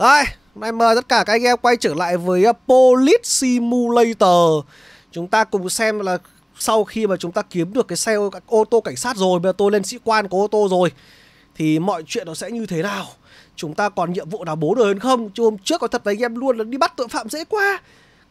Đây, hôm nay mời tất cả các anh em quay trở lại với uh, Police Simulator. Chúng ta cùng xem là sau khi mà chúng ta kiếm được cái xe ô tô cảnh sát rồi Bây giờ tôi lên sĩ quan có ô tô rồi Thì mọi chuyện nó sẽ như thế nào? Chúng ta còn nhiệm vụ nào bố đời hơn không? Chứ hôm trước có thật với anh em luôn là đi bắt tội phạm dễ quá.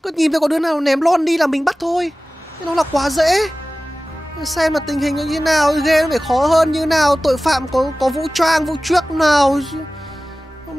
Cứ nhìn thấy có đứa nào ném lon đi là mình bắt thôi. Thế nó là quá dễ. Xem là tình hình như thế nào Game nó phải khó hơn như nào Tội phạm có có vũ trang vũ trước nào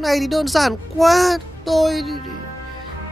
này thì đơn giản quá. Tôi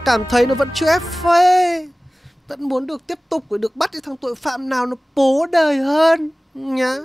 cảm thấy nó vẫn chưa ép phê. Vẫn muốn được tiếp tục để được bắt cái thằng tội phạm nào nó bố đời hơn, Nhá.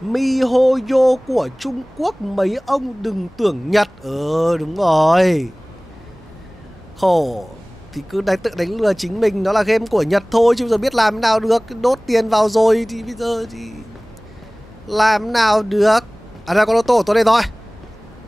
Mi MiHoYo của Trung Quốc, mấy ông đừng tưởng Nhật Ừ ờ, đúng rồi. Khổ. Thì cứ đánh, tự đánh lừa chính mình, Nó là game của Nhật thôi, Chứ giờ biết làm thế nào được. Đốt tiền vào rồi Thì bây giờ thì làm nào được? À đây con ô tô của tôi đây rồi.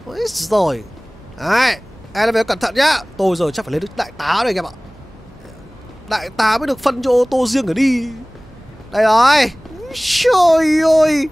Ôi rồi Đấy Em là phải cẩn thận nhá. Tôi giờ chắc phải lên được đại tá rồi các bạn Đại tá mới được phân cho ô tô riêng ở đi. Đây rồi. Trời ơi.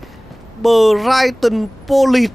Brighton Polit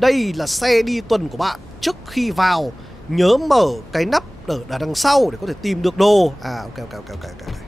Đây là xe đi tuần của bạn. Trước khi vào Nhớ mở cái nắp ở, ở đằng sau Để có thể tìm được đồ. À ok ok ok ok, okay.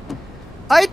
ấy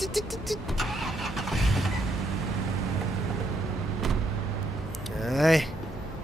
Đây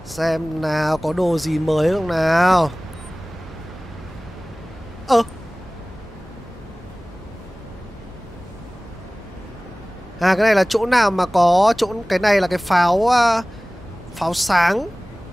Xem nào, có đồ gì mới không nào? Ơ. À cái này là chỗ nào mà có chỗ, cái này là cái pháo pháo sáng.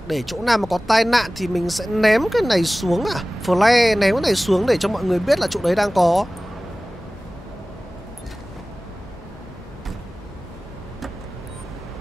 Để chỗ nào mà có tai nạn thì mình sẽ ném cái này xuống à? Flare ném cái này xuống để cho mọi người biết là chỗ đấy đang có.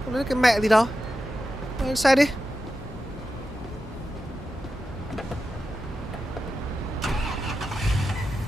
Không biết cái mẹ gì đâu lên xe đi.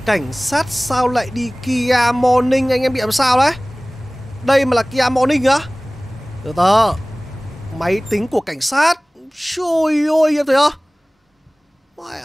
Cảnh sát sao lại đi Kia Morning? Anh em bị làm sao đấy? Đây mà là Kia Morning á Từ từ. Máy tính của cảnh sát. Trời ơi, em thấy không?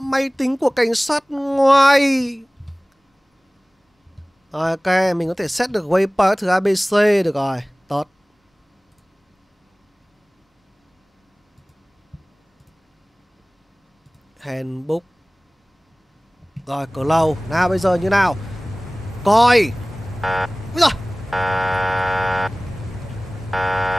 Máy tính của cảnh sát ngoài. Ok, mình có thể set được waypoint thứ ABC được rồi, Tốt. Handbook rồi cờ lâu. Nào bây giờ như nào? Coi. Bây giờ.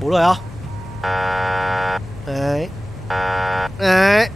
Bố rồi không? Đấy. Đấy.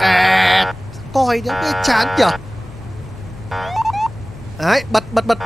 À, coi những cái chán kìa đấy bật bật bật.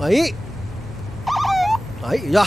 Ấy. Đấy chưa?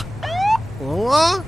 Đó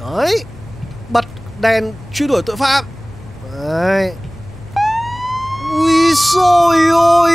đấy đèn truy đuổi tội phạm. Đấy. Ui xôi ôi.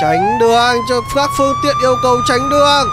Tránh đường cho các phương tiện yêu cầu tránh đường.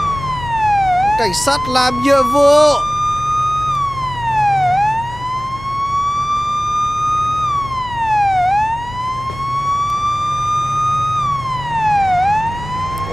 Cảnh sát làm nhiệm vụ.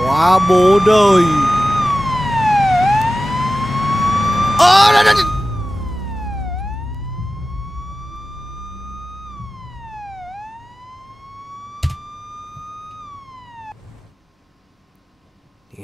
Quá bố đời Ơ oh,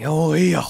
Ôi hiểu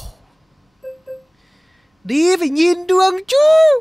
Đi phải nhìn đường chứ.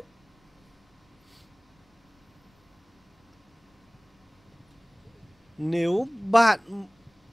Nếu bạn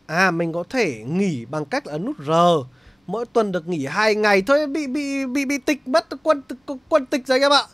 À mình có thể nghỉ bằng cách ấn nút R mỗi tuần được nghỉ hai ngày thôi, bị bị bị bị tịch mất quân quân tịch rồi các bạn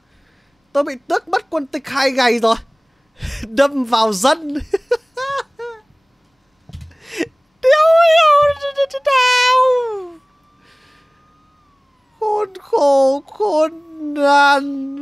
tôi bị tước mất quân tịch hai ngày rồi. Đâm vào dân. Đéo hiểu nào. Khốn khổ, khốn nạn.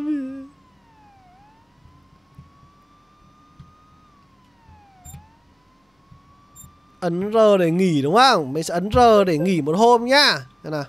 Ấn R để nghỉ đúng không? Mình sẽ ấn R để nghỉ một hôm nhá. Thế nào.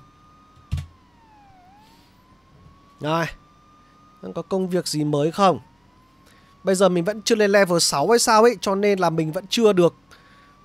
Rồi. Có công việc gì mới không? Bây giờ mình vẫn chưa lên level 6 hay sao ấy Cho nên là mình vẫn chưa được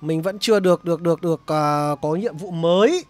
Mình vẫn chưa được được được được uh, Có nhiệm vụ mới.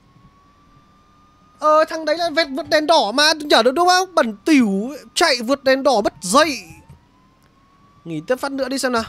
Ờ thằng đấy là vẹt vượt đèn đỏ mà Nhở được đúng không? Bẩn tỉu Chạy vượt đèn đỏ bất dậy. Nghỉ tiếp phát nữa đi xem nào.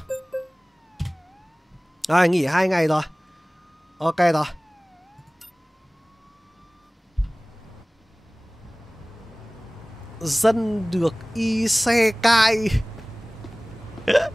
Rồi nghỉ hai ngày rồi. Ok rồi Dân được y xe cai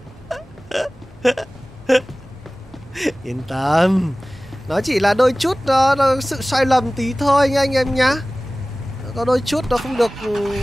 Yên tâm。Nó chỉ là đôi chút ờ, đó, đó, sự sai lầm tí thôi nha anh em nhá。Có đôi chút nó không được ừ,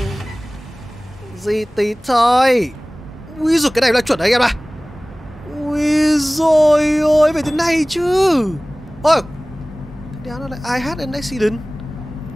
Gì tí thôi。Ui rồi cái này là chuẩn đấy anh em ạ。À. Ui rồi ôi phải thế này chứ。Ôi Đéo nó lại I had an accident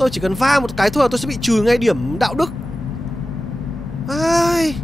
Tôi chỉ cần va một cái thôi là tôi sẽ bị trừ ngay điểm đạo đức. Ai?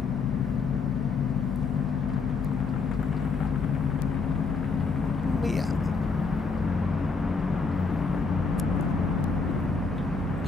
Mẹ.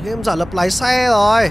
Game giả lập lái xe rồi.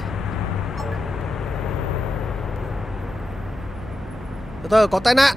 Từ từ có tai nạn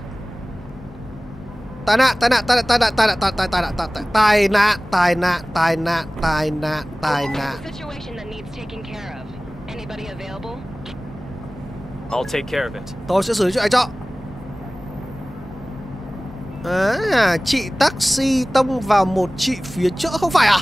tai nạn tai nạn tai nạn tai nạn tai nạn tai nạn tai nạn tai nạn tai nạn tai nạn tai nạn I'll take care of it. Tôi sẽ xử lý chuyện này cho À, chị taxi tông vào một chị phía trước Không phải à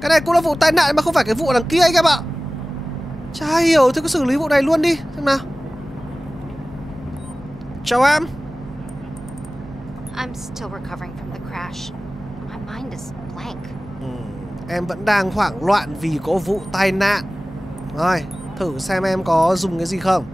Cái này cũng là vụ tai nạn mà không phải cái vụ đằng kia anh em ạ Chả hiểu, tôi cứ xử lý vụ này luôn đi Xem nào Chào em I'm still recovering from the crash. My mind is blank. ừ, Em vẫn đang hoảng loạn vì có vụ tai nạn. Rồi, thử xem em có dùng cái gì không?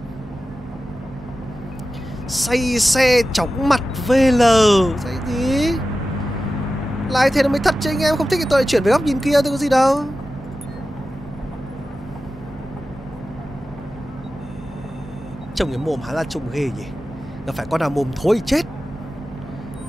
Say xe chóng mặt VL Say tí, Lái thế nó mới thật chứ anh em Không thích thì tôi lại chuyển về góc nhìn kia tôi có gì đâu. Trông cái mồm hắn là trông ghê nhỉ. Là phải con nào mồm thối chết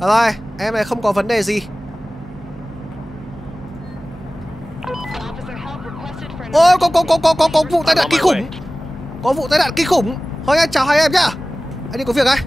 rồi em này không có vấn đề gì. Ôi, có có có có có có vụ tai nạn kinh khủng. Có vụ tai nạn kinh khủng. Thôi anh, chào hai em nhá. Anh đi có việc anh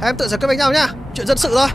Hai em tự giải quyết với nhau nhá. Chuyện dân sự thôi.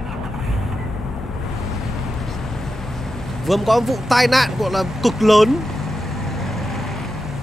Vừa mới có vụ tai nạn, gọi là, cực lớn.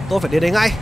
Tôi phải đến đấy ngay.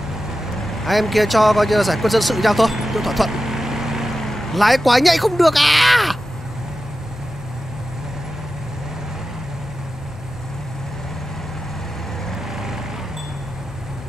Hai em kia cho, coi như là giải quyết dân sự nhau thôi. Tôi thỏa thuận. Lái quá nhanh không được à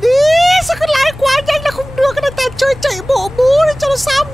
Đi Sao cứ lái quá nhanh là không được Cái này ta chơi chạy bộ bố để cho nó xong.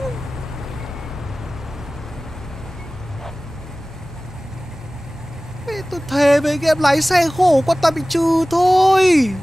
Ê, Tôi thề với cái em lái xe khổ quá ta bị trừ thôi.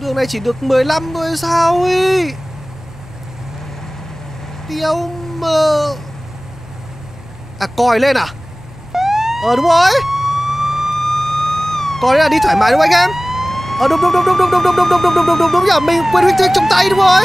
Đường này chỉ được 15 thôi sao ấy Tiêu mờ À còi lên à? Ờ đúng rồi. Còi là đi thoải mái đúng không anh em? Ờ đúng đúng đúng đúng đúng đúng đúng đúng đúng đúng đúng đúng đúng đúng nhỉ Mình quên huynh trong tay đúng rồi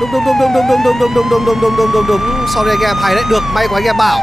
Đúng đúng đúng đúng đúng đúng đúng đúng đúng đúng đúng đúng đúng đúng đúng Sorry anh em hay đấy Được may quá anh em bảo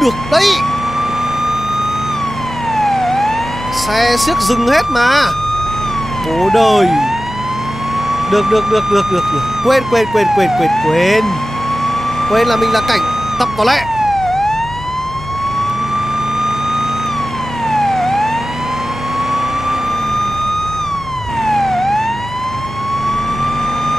Được đấy Xe siếc dừng hết mà Bố đời Được được được được được được Quên quên quên quên quên quên Quên là mình là cảnh tập có lẽ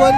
luôn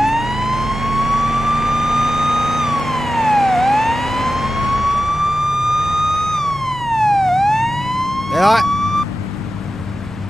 Đấy rồi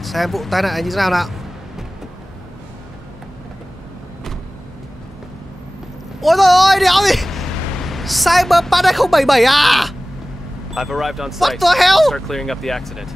Xem vụ tai nạn như thế nào nào Ôi trời ơi đéo gì Cyberpunk 2077 à I've arrived on What site. the hell? Start clearing up the accident.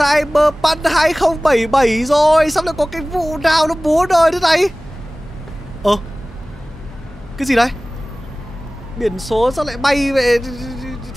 Cyberpunk 2077 rồi. Sao lại có cái vụ nào nó bố đời thế này? Ờ Cái gì đấy? Biển số sao lại bay về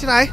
thế này?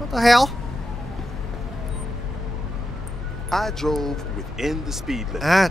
What the hell? I drove within the speed limit. À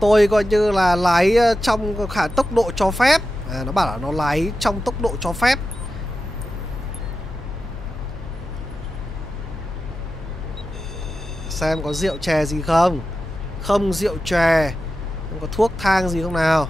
Tôi coi như là lái ờ, trong khả tốc độ cho phép. À, Nó bảo là nó lái trong tốc độ cho phép xem có rượu chè gì không. Không rượu chè, không có thuốc thang gì không nào.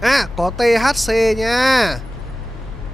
À có THC nha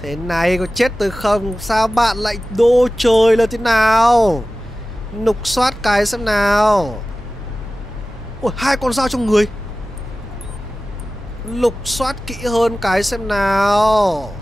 Thế này có chết tôi không, Sao bạn lại đô trời là thế nào? Nục soát cái xem nào. Ôi hai con dao trong người. Lục soát kỹ hơn cái xem nào.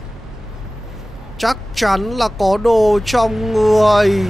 Chắc chắn là có đồ trong người.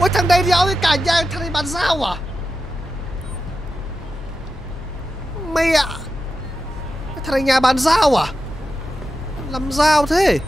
Ôi thằng đây đéo với cả nhà thằng này bán dao à? Mẹ Thằng này nhà bán dao à? Làm dao thế?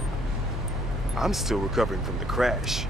I'm still recovering from the crash.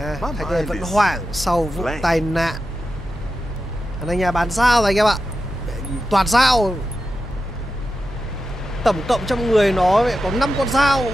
à, My Thằng này mind vẫn hoảng sau vụ tai nạn. Thằng này nhà bán dao anh em ạ. Toàn dao Tổng cộng trong người nó mẹ có 5 con dao.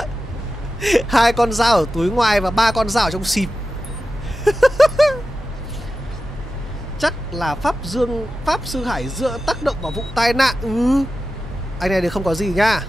Hai con dao ở túi ngoài và ba con dao ở trong xịp chắc là pháp dương, pháp sư hải dựa tác động vào vụ tai nạn. Ừ. Anh này thì không có gì nhá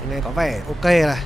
anh này có vẻ ok này.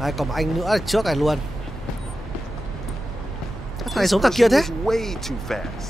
Đây, còn một anh nữa là trước này luôn thằng này giống thằng kia thế?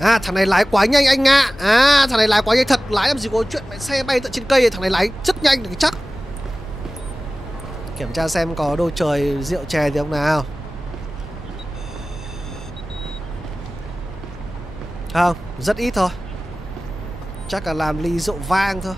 À thằng này lái quá nhanh anh ạ. À. thằng này lái quá nhanh thật. Lái làm gì có chuyện mẹ xe bay tận trên cây Thằng này lái rất nhanh thì chắc. Kiểm tra xem có đồ trời rượu chè gì không nào. Không, Rất ít thôi. Chắc là làm ly rượu vang thôi.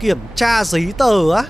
Kiểm tra giấy tờ á.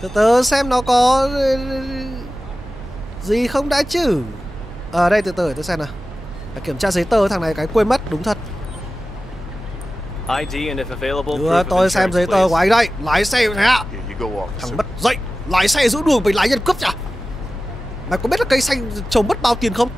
Từ từ xem nó có ừ, ừ, ừ, Gì không đã chứ. Ở đây từ từ để tôi xem nào. Phải kiểm tra giấy tờ thằng này cái quên mất đúng thật. ID and if available, Đưa tôi xem giấy tờ của anh đây. Lái xe thế ạ. Thằng mất dậy. Lái xe giữa đường phải lái nhân cướp nhỉ? Mày có biết là cây xanh trồng mất bao tiền không?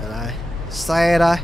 Đây này Xe đây.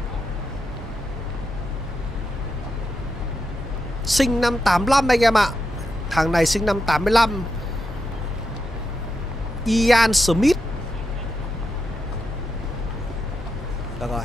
Sinh năm 85 anh em ạ. Thằng này sinh năm 85 Ian Smith Được rồi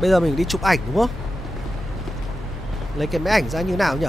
Bây giờ mình đi chụp ảnh đúng không? Lấy cái máy ảnh ra như nào nhỉ?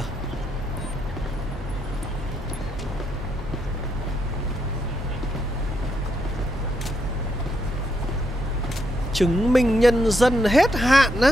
Chứng minh nhân dân hết hạn á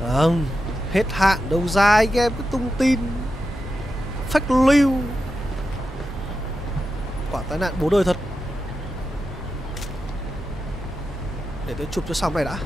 Không Hết hạn đâu ra anh em, cứ tung tin phách lưu. Quả tai nạn bố đời thật. Để tôi chụp cho xong này đã.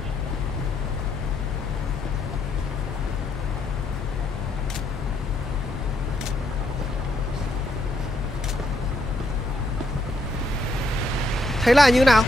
Thế là như nào?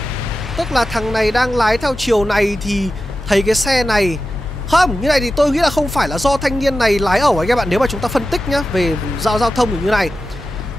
Tức là thằng này đang lái theo chiều này thì thấy cái xe này không, như này thì tôi nghĩ là không phải là do thanh niên này lái ẩu anh các bạn Nếu mà chúng ta phân tích nhá về giao giao thông như này.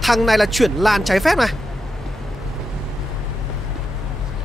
Thằng này là chuyển làn trái phép này.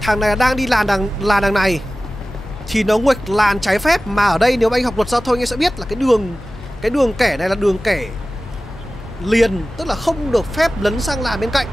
Thằng này đang đi làn đằng làn đằng này. Thì nó nguệch làn trái phép Mà ở đây nếu mà anh học luật giao thông anh sẽ biết là cái đường Cái đường kẻ này là đường kẻ liền Tức là không được phép lấn sang làn bên cạnh.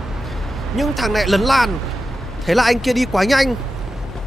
Nhưng thằng này lấn làn. Thế là anh kia đi quá nhanh.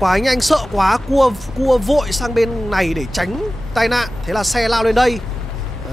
Quá anh anh sợ quá, Cua cua vội sang bên này để tránh tai nạn. Thế là xe lao lên đây.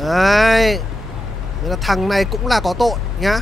Đấy. Thế là thằng này cũng là có tội nhá.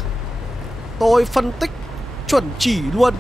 Tôi phân tích chuẩn chỉ luôn.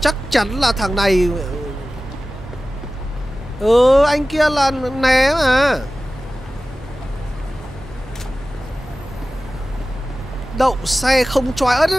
Chắc chắn là thằng này Ừ anh kia là né mà. Đậu xe không choái. Ớt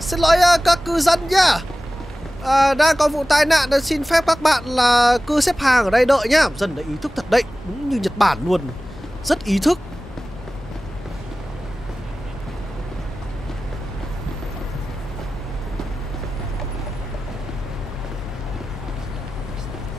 Xin lỗi ờ, các cư dân nhá à, Đang có vụ tai nạn ờ, Xin phép các bạn là cứ xếp hàng ở đây đợi nhá. Dần đã ý thức thật đấy Đúng như Nhật Bản luôn. Rất ý thức.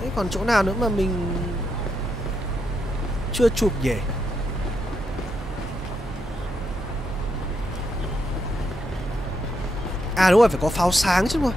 Thế còn chỗ nào nữa mà mình Chưa chụp nhỉ? À đúng rồi phải có pháo sáng chứ mà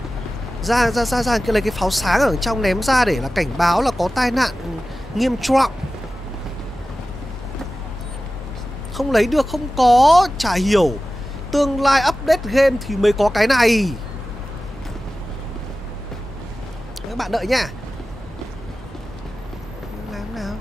ra ra ra ra, cái lấy cái pháo sáng ở trong ném ra để là cảnh báo là có tai nạn nghiêm trọng. Không lấy được, không có, chả hiểu. Tương lai update game thì mới có cái này. Các bạn đợi nha. Làm nào?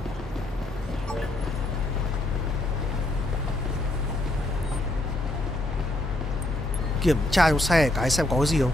Kiểm tra trong xe, cái xem có cái gì không?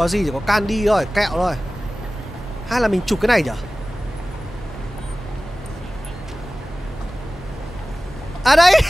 Có gì chỉ có candy thôi, kẹo thôi. Hay là mình chụp cái này nhở À đây!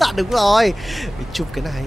Dạ, đúng rồi. Mình chụp cái này.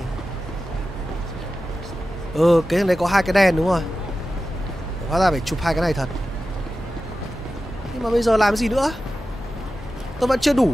Ừ cái này có hai cái đèn đúng rồi. Hóa ra phải chụp hai cái này thật. Nhưng mà bây giờ làm cái gì nữa? Tôi vẫn chưa đủ.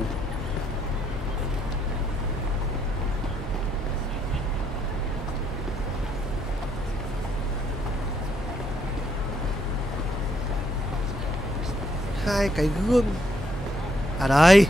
Hai cái gương. À đây.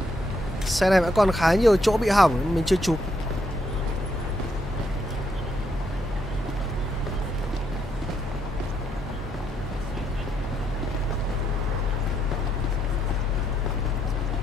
Xe này vẫn còn khá nhiều chỗ bị hỏng Mình chưa chụp.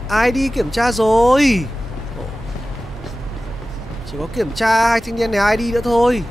Ai đi kiểm tra rồi? Chỉ có kiểm tra hai thanh niên này ai đi nữa thôi.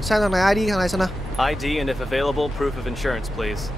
Xem thằng này ai đi thằng này xem nào. ID and if available, proof of insurance, please.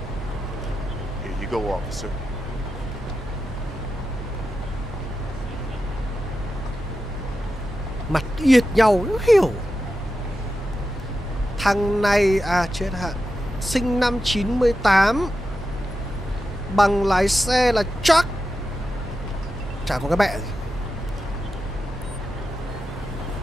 Here you go, officer. Yệt nhau không hiểu Thằng này À chết hạn Sinh năm 98 Bằng lái xe là Chuck Chả có cái mẹ gì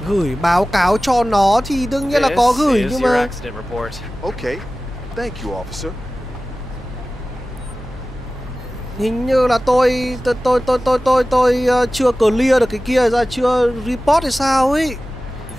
Gửi báo cáo cho nó thì đương nhiên là có gửi nhưng mà. Okay. Thank you, officer. Hình như là tôi tôi tôi tôi tôi tôi, tôi ờ, chưa clear được cái kia ra chưa report hay sao ấy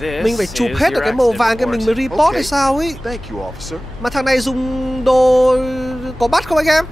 This mình phải chụp hết được cái màu vàng cái mình mới report. report Ok. hay sao ấy Thank you, officer. mà thằng này dùng đồ có bắt không anh em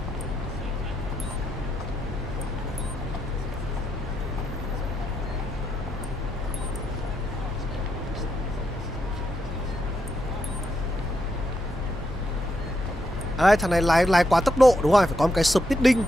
À đây thằng này lái lái quá tốc độ đúng rồi phải có một cái speeding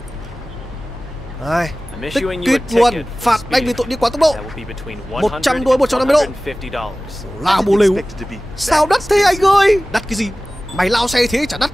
đây tích kít luôn phạt anh vì tội đi quá tốc độ. That will be between 100 100 đôi, and 150 độ. $150. lao be that Sao đắt thế anh ơi? Đắt cái gì? Mày lao xe thế chả đắt.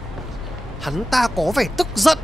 Hắn ta có vẻ tức giận.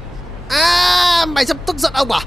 À mày sắp tức giận ông à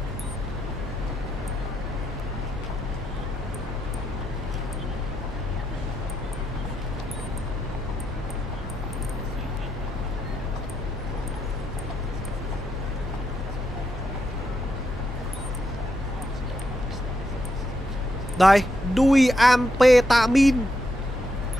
Đây Dui amphetamine.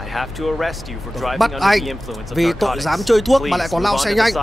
I have to arrest you for driving bắt anh vì tội dám chơi thuốc mà lại còn lao xe nhanh.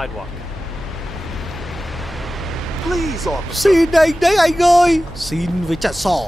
Xin anh đấy anh ơi. Xin với chả sỏ.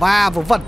Va vớ vẩn.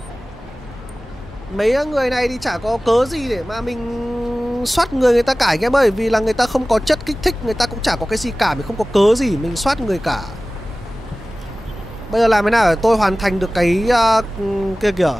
Mấy người này thì chả có cớ gì để mà mình soát người người ta cả anh em ơi. Vì là người ta không có chất kích thích Người ta cũng chả có cái gì cả. Mình không có cớ gì mình soát người cả Bây giờ làm thế nào để tôi hoàn thành được cái uh, kia kìa?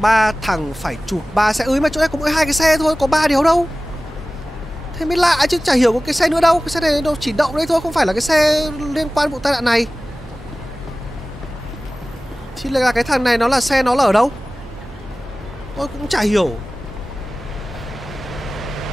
Ba thằng phải chụp ba xe. Ơi mà chỗ này có mỗi hai cái xe thôi có ba điều đâu. Thế mới lạ chứ chả hiểu có cái xe nữa đâu. Cái xe này đâu chỉ động đây thôi không phải là cái xe liên quan vụ tai nạn này. Thì là cái thằng này nó là xe nó là ở đâu? Tôi cũng chả hiểu.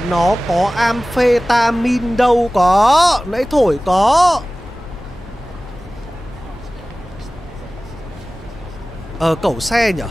Nó có amphetamin đâu có. Nãy thổi có. Ờ cẩu xe nhở?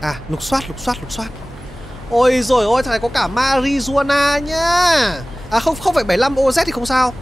À lục soát lục soát lục soát ôi rồi ôi thằng này có cả marijuana nhá. À không không phải 75 oz thì không sao.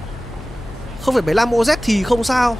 Không phải 75 oz thì không sao.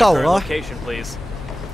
Cẩu please.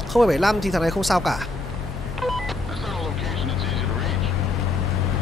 không phải 75 thì thằng này không sao cả That's not a location that's easy to reach.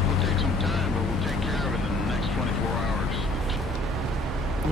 It'll take some time, but we'll take care of it in the next 24 hours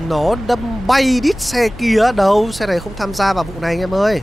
nó đâm bay đít xe kia. Đâu xe này không tham gia vào vụ này anh em ơi.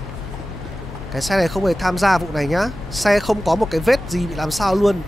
Cái xe này không hề tham gia vụ này nhá. Xe không có một cái vết gì bị làm sao luôn.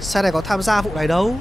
Xe này có tham gia vụ này đâu.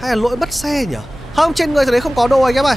Hay là lỗi mất xe nhỉ? Không trên người thằng đấy không có đồ anh em ơi.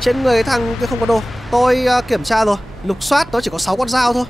Trên người thằng kia không có đồ tôi uh, kiểm tra rồi. Lục soát nó chỉ có 6 con dao thôi.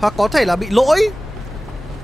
Hoặc có thể là bị lỗi.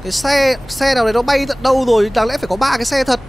Cái xe xe nào đấy nó bay tận đâu rồi đáng lẽ phải có ba cái xe thật.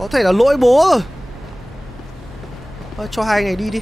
Có thể là lỗi bố rồi Thôi cho hai ngày đi đi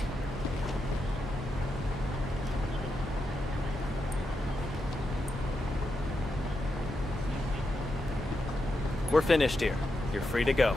We're finished here. You're free to go.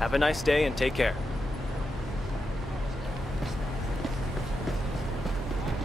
Have a nice day and take care.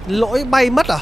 Lỗi bay mất à?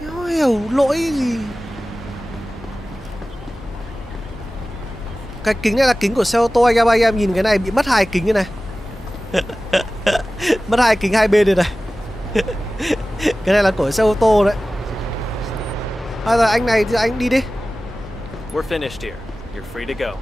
Hiểu lỗi gì Cái kính này là kính của xe ô tô anh em anh em nhìn cái này bị mất hai kính như này. mất hai kính hai bên đây này. cái này là của xe ô tô đấy. À rồi anh này thì anh đi đi. We're finished here. You're free to go.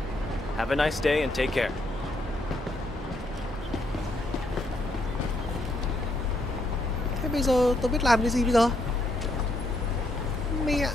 Have a nice day and take care. Thế bây giờ tôi biết làm cái gì bây giờ? Mẹ.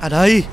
À đây.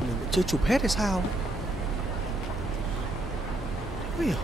Mình vẫn chưa chụp hết hay sao? Không hiểu.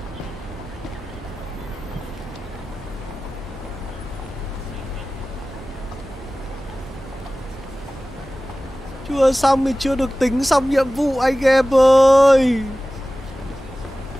Chưa xong thì chưa được tính xong nhiệm vụ anh em ơi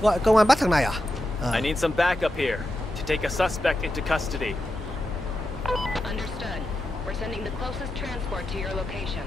Gọi công an bắt thằng này à? à. I need some backup here to take a suspect into custody. Sending the closest transport to your location.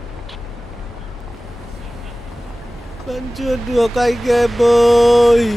Vẫn chưa được anh em ơi.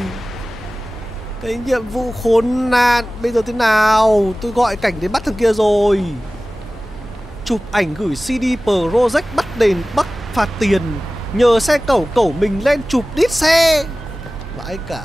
Cái nhiệm vụ khốn nạn Bây giờ thế nào? Tôi gọi cảnh đến bắt thằng kia rồi. Chụp ảnh gửi CD Project bắt đền bắt phạt tiền, Nhờ xe cẩu cẩu mình lên chụp đít xe. Vãi cả.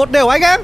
Một đều anh em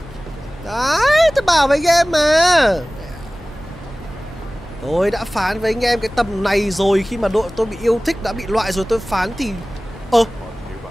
Đấy, tôi bảo với anh em mà Tôi đã phán với anh em cái tầm này rồi Khi mà đội tôi bị yêu thích đã bị loại rồi tôi phán thì Ơ, ờ. nearby.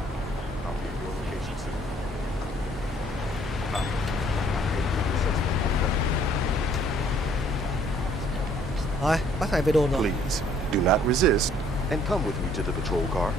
Rồi, bắt thằng về đồn rồi Please, do not resist and come with me to the patrol car.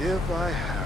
If I have.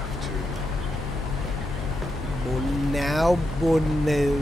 Buồn não buồn nêu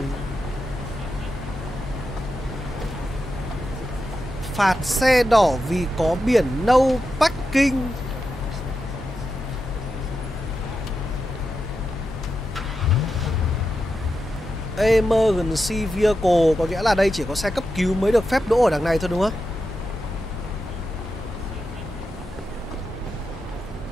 Phạt xe đỏ vì có biển nâu bắc kinh. Emergency vehicle có nghĩa là đây chỉ có xe cấp cứu mới được phép đỗ ở đằng này thôi, đúng không?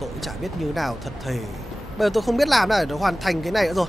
Tôi cũng chả biết như nào, thật thề. Bây giờ tôi không biết làm nào để hoàn thành cái này nữa rồi.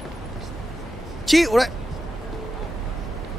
Chịu đấy.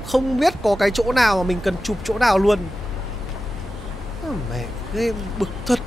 Không biết có cái chỗ nào mà mình cần chụp chỗ nào luôn. À, mẹ game bực thật.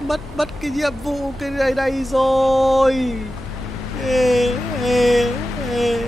Mất mất cái nhiệm vụ cái này đây rồi. Ê, ê, ê.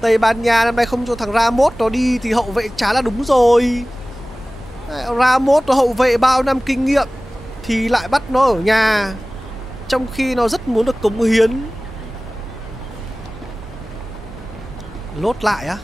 Tây Ban Nha năm nay không cho thằng Ramos nó đi thì hậu vệ chả là đúng rồi. Ramos nó hậu vệ bao năm kinh nghiệm thì lại bắt nó ở nhà trong khi nó rất muốn được cống hiến. Lốt lại á.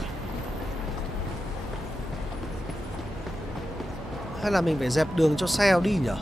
Hay là mình phải dẹp đường cho xe đi nhở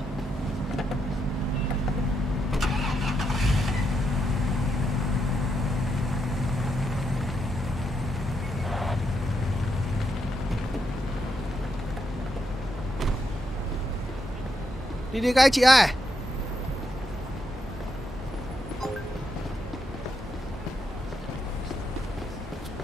đi đi các anh chị ơi.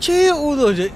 Chịu rồi chị.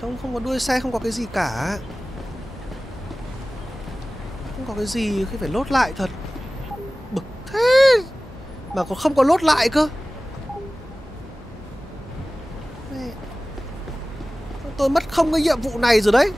Không không có đuôi xe, không có cái gì cả. Không có cái gì khi phải lốt lại thật. Bực thế. Mà còn không có lốt lại cơ. Tôi mất không cái nhiệm vụ này rồi đấy.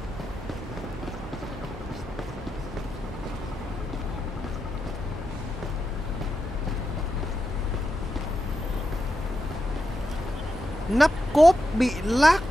Nắp cốp bị lác.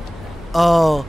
Ờ.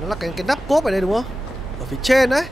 Nó là cái cái nắp cốp ở đây đúng không? Ở phía trên đấy.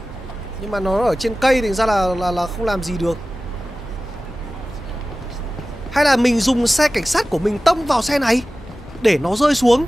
Nhưng mà nó ở trên cây thì ra là là là không làm gì được. Hay là mình dùng xe cảnh sát của mình tông vào xe này để nó rơi xuống?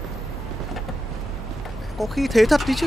Có khi thế thật đi chứ.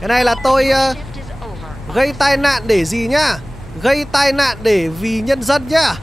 Cái này là tôi uh, gây tai nạn để gì nhá? Gây tai nạn để vì nhân dân nhá.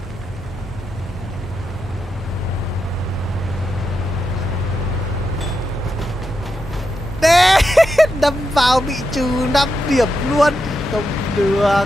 Đâm vào bị trừ 5 điểm luôn. Không được.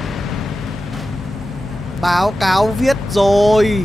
Báo cáo viết rồi.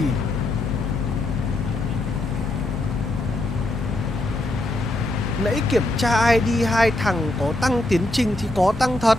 Nãy kiểm tra ID hai thằng có tăng tiến trình thì có tăng thật.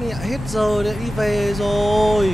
Mẹ hết giờ để đi về rồi.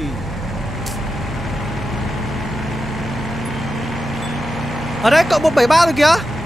Ở đây cộng 173 rồi kìa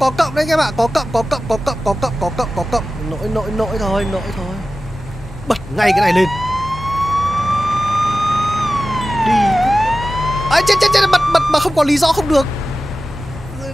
có cộng đấy em ạ Có cộng, có cộng, có cộng, có cộng, có cộng, có cộng. Nỗi, nỗi, nỗi thôi, nỗi thôi. Bật ngay cái này lên. Đi. Ấy chết chết chết bật bật mà không có lý do không được.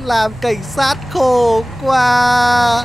Làm cảnh sát khổ quá.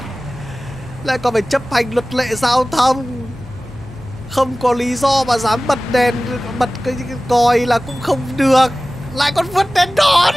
Lại còn phải chấp hành luật lệ giao thông. Không có lý do mà dám bật đèn bật cái, cái còi là cũng không được. Lại còn vượt đèn đỏ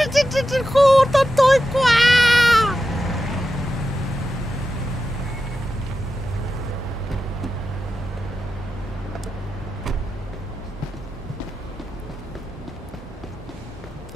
khổ thân tôi quá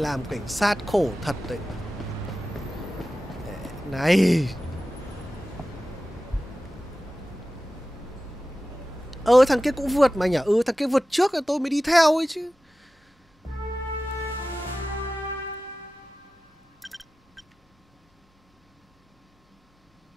làm cảnh sát khổ thật đấy. Này. Ờ thằng kia cũng vượt mà nhỉ? Ừ thằng kia vượt trước rồi tôi mới đi theo ấy chứ.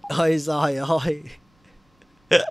Ôi giời ơi.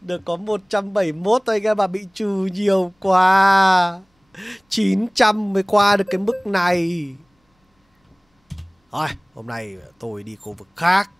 Được có 171 thôi anh em mà bị trừ nhiều quá. 900 mới qua được cái mức này. Thôi, hôm nay tôi đi khu vực khác.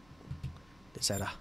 Để xem nào.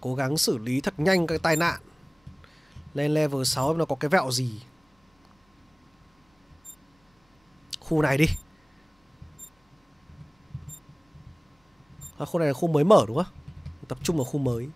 Cố gắng xử lý thật nhanh cái tai nạn. Lên level 6 nó có cái vẹo gì? Khu này đi. À, Khu này là khu mới mở đúng không? Tập trung vào khu mới.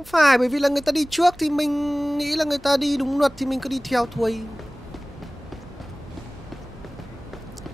Không phải bởi vì là người ta đi trước thì mình nghĩ là người ta đi đúng luật thì mình cứ đi theo thôi.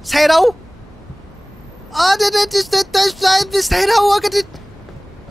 Xe đâu? À, xe đâu? Cái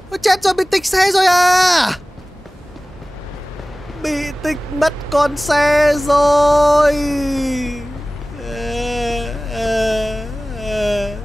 Ôi chết rồi, bị tịch xe rồi à Bị tịch mất con xe rồi ờ, ờ, ờ.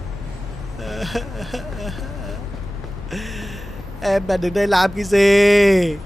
Em đã đứng đây làm cái gì?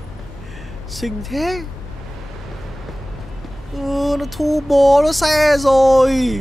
Xinh thế. Ừ nó thu bố nó xe rồi.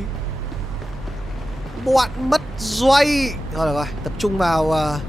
Bọn mất doay Thôi được rồi Tập trung vào uh,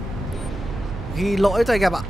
Ghi lỗi thôi anh em ạ.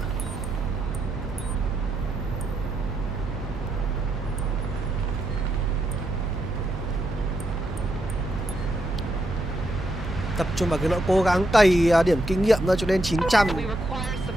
Tập trung vào cái lỗi cố gắng cày uh, điểm kinh nghiệm ra cho nên 900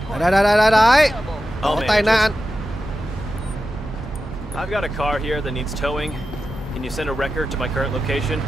Đấy, đấy, đấy, đấy, đấy. Có tai nạn. I've got a car here that needs towing. Can you send a record to my current location?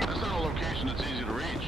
That's not a location that's easy to reach.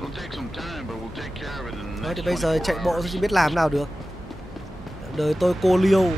It'll take some time, but we'll take care of it in the Thôi next thì bây giờ 24 chạy bộ hours. thì biết làm nào được. Đời tôi cô liêu.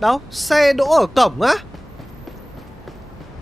Đâu? Xe đỗ ở cổng á?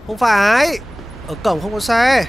Không phải. Ở cổng không có xe.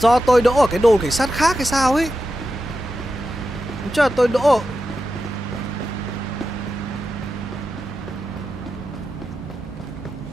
Do tôi đỗ ở cái đồn cảnh sát khác hay sao ấy? Chứ là tôi đỗ.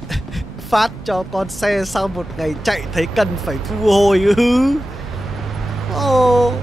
Phát cho con xe sau một ngày chạy thấy cần phải thu hồi ư Ồ.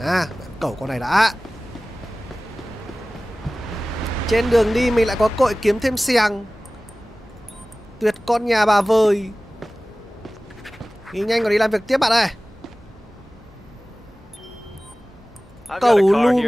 À cẩu con này đã. Trên đường đi mình lại có cội kiếm thêm xiềng Tuyệt con nhà bà vơi Đi nhanh còn đi làm việc tiếp bạn ơi car luôn.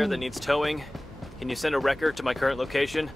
Can you send a record to my current location?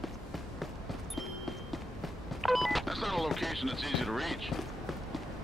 That's not a location that's easy to reach.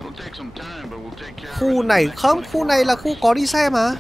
It'll take some time, but we'll take care of it Khu này không, 24 khu này là khu có đi xe mà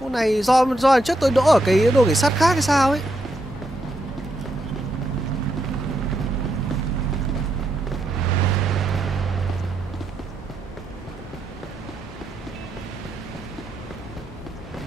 Khu này do do trước tôi đỗ ở cái đồn cảnh sát khác hay sao ấy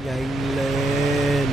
Nhanh lên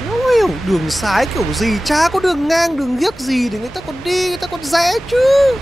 Không hiểu đường sái kiểu gì? Chả có đường ngang, đường ghiếc gì Để người ta còn đi, người ta còn rẽ chứ.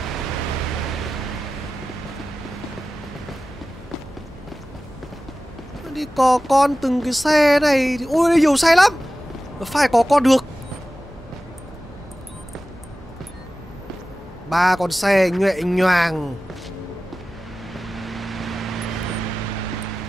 Đi cò con từng cái xe này thì ôi nhiều xe lắm. Phải có con được. Ba con xe nhuệ nhoàng.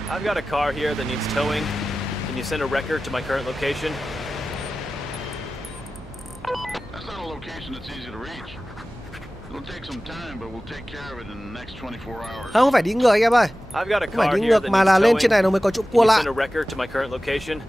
I've got a car here that needs towing. Can you send a record to my current location? That's not a location that's easy to reach. It'll take some time, but we'll take care of it in the next 24 hours. không phải đi ngược anh em ơi I've got a không phải car đi here ngược that mà needs là lên towing. trên này nó mới có chỗ Can cua you lại send a record to my current location?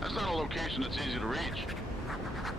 That's not a location that's easy to reach.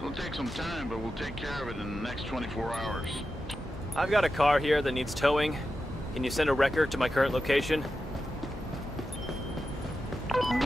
It'll take some time, but we'll take care of it in the next 24 hours. I've got a car here that needs towing. Can you send a record to my current location?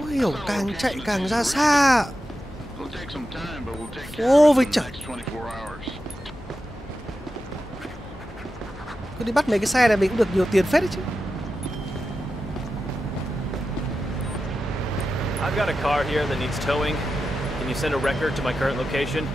Ôi, hiểu càng chạy càng ra xa Ô, với trời. next 24 hours. cứ đi bắt mấy cái xe này mình cũng được nhiều tiền phết đấy chứ I've got a car here that needs towing. Can you send a record to my current location?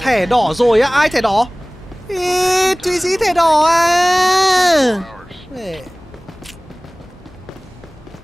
Thẻ đỏ rồi á ai thẻ đỏ Ê, Thụy Sĩ thẻ đỏ à hours. Mẹ.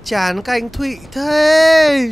Chán canh Thụy, thế.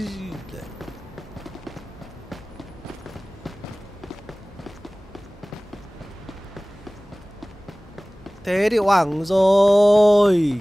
Thế thì oảng rồi.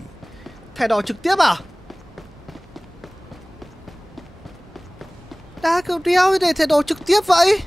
Thẻ đỏ trực tiếp à? Đá kiểu đeo để thẻ đỏ trực tiếp vậy.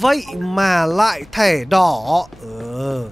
Vậy mà lại thẻ đỏ Ừ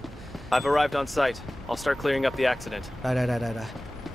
I've arrived on site. I'll start clearing up the accident. Đây đây đây đây đây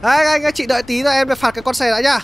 Đấy, anh, anh chị đợi tí nữa em phải phạt cái con xe đã nhá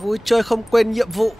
Vui chơi không quên nhiệm vụ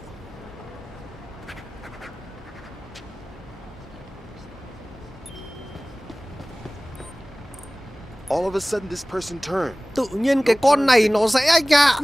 All of a sudden, this person turned. Tự nhiên cái con này nó dễ anh ạ.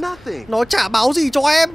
Nó chả báo gì cho em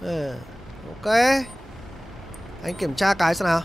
ừ. Ok Anh kiểm tra cái xem nào.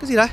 Cái gì đấy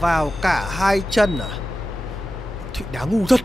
Vào cả hai chân à? Thụy đáng ngu thật.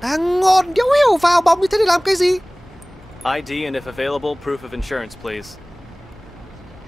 Đang ngon đéo hiểu vào bóng như thế để làm cái gì? ID and if available, proof of insurance, please.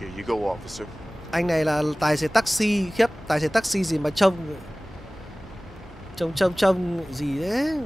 Here you go, officer. Anh này là tài xế taxi khiếp Tài xế taxi gì mà trông Trông trông trông gì đấy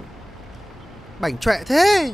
Bảnh trọe thế.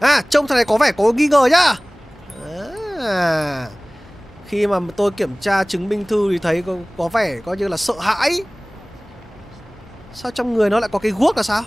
À trông thằng này có vẻ có nghi ngờ nhá. À, Khi mà tôi kiểm tra chứng minh thư thì thấy có, có vẻ coi như là sợ hãi. Sao trong người nó lại có cái guốc là sao?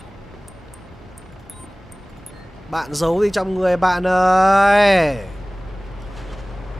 Bạn giấu gì trong người bạn ơi.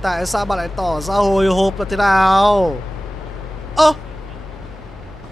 Tại sao bạn lại tỏ ra hồi hộp là thế nào? Ơ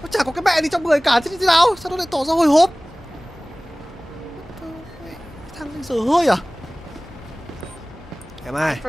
Nó chả có cái mẹ gì trong người cả thế thế nào? Sao nó lại tỏ ra hồi hộp? Thằng này dở hơi à? Em ai.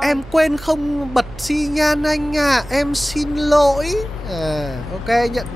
Em quên không bật xi nhan anh à Em xin lỗi. À, Ok nhận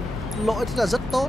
lỗi thì là rất tốt.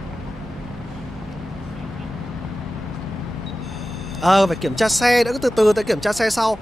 Ờ phải kiểm tra xe nữa cứ từ từ tới kiểm tra xe sau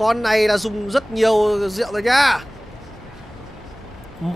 con này là dùng rất nhiều rượu rồi nhá.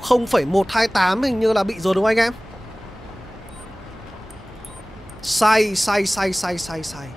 0,128 hình như là bị rồi đúng không anh em? Say say say say say say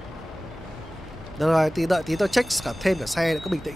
Được rồi tí đợi tí tôi check cả thêm cả xe nữa cứ bình tĩnh.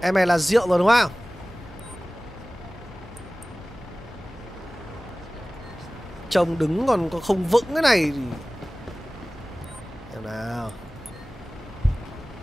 Em này là rượu rồi đúng không? Chồng đứng còn có không vững cái này thì nào?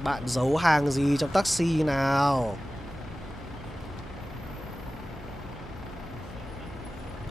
Bạn giấu hàng gì trong taxi nào?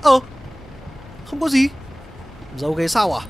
Ơ, Không có gì. Giấu ghế sau à?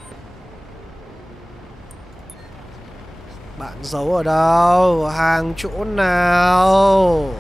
Bạn giấu ở đâu? Hàng chỗ nào?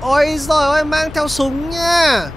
Ôi giời ơi, mang theo súng nha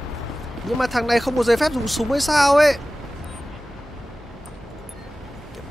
Nhưng mà thằng này không có giấy phép dùng súng hay sao ấy?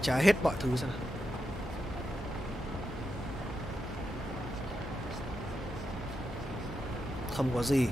trả hết mọi thứ ra không có gì.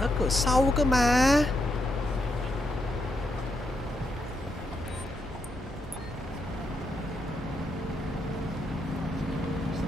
Ở cửa sau cơ mà.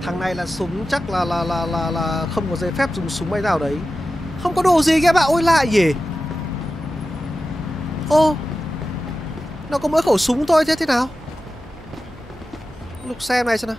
Thằng này là súng chắc là là là là là không có giấy phép dùng súng bay nào đấy. Không có đồ gì các bạn ôi lạ gì Ô Nó có mỗi khẩu súng thôi thế thế nào? Lục xem này xem nào.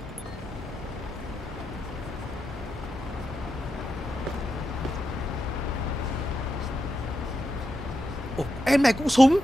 Ồ, em này cũng súng?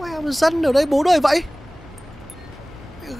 Wow, dân ở đây bố đời vậy?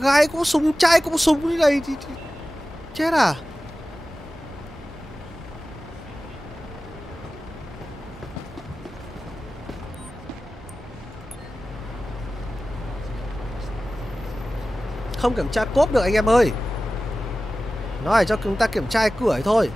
Gái cũng súng, trai cũng súng như này thì, thì... Chết à? Không kiểm tra cốp được anh em ơi. Nói cho chúng ta kiểm tra cửa ấy thôi.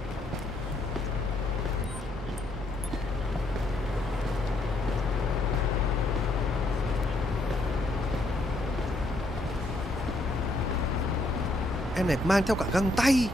Em này mang theo cả găng tay.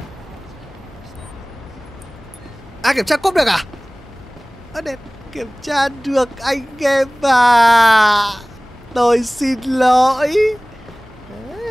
À kiểm tra cốp được à? À, đẹp kiểm tra được anh em à. Tôi xin lỗi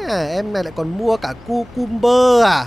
à, Em này lại còn mua cả cucumber à?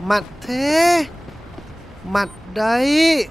Mặn thế. Mặn đấy.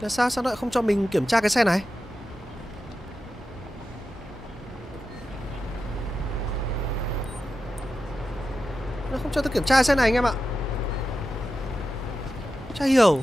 Là sao sao lại không cho mình kiểm tra cái xe này? Nó không cho tôi kiểm tra xe này anh em ạ. Chả hiểu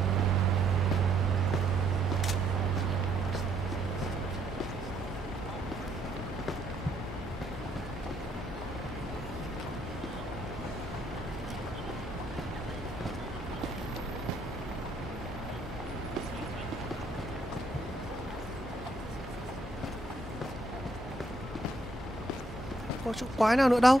Chỗ quái nào nữa đâu.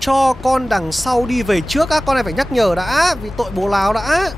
Cho con đằng sau đi về trước á, Con này phải nhắc nhở đã, Vì tội bố láo đã.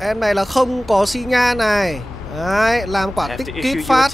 Em này là không có xi nha này. Đấy, làm quả tích kít phát.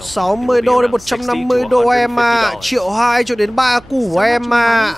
60 đô đến 150 đô em à Triệu 2 cho đến 3 củ em à.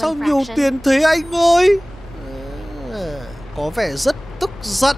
Sao nhiều tiền thế anh ơi? À, Có vẻ rất tức giận.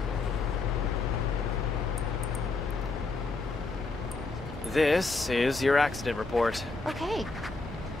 This is your accident report. Okay.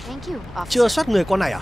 Thank you, officer. Chưa soát người con này à?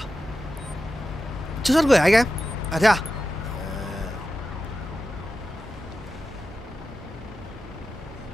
Chưa soát người à anh em? À thế à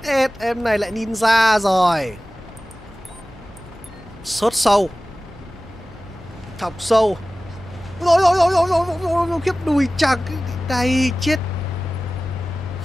Ết, em này lại ninja rồi. Sốt sâu. Thọc sâu. Rồi rồi rồi rồi rồi rồi rồi khiếp đùi chặt Đây chết.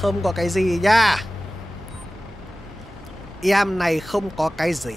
Không có cái gì nha. Em này không có cái gì.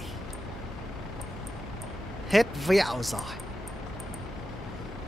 Hết vẹo rồi.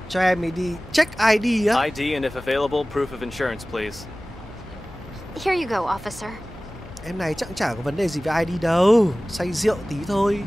Cho em ấy đi check ID á. ID and if available, proof of insurance, please. Here you go, officer. Em này chẳng chả có vấn đề gì với ID đâu. Say rượu tí thôi.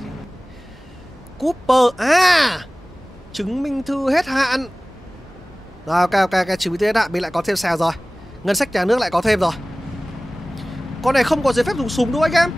Cooper À! Chứng minh thư hết hạn. Rồi ok ok, ok chứng minh thư hết hạn. Mình lại có thêm xe rồi. Ngân sách nhà nước lại có thêm rồi. Con này không có giấy phép dùng súng đúng không anh em?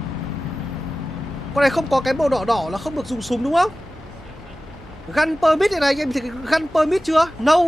Con này không có cái màu đỏ đỏ là không được dùng súng đúng không? Gun permit này, này anh em thì gun permit chưa? No.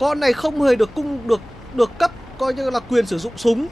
Con này không hề được cung được được cấp coi như là quyền sử dụng súng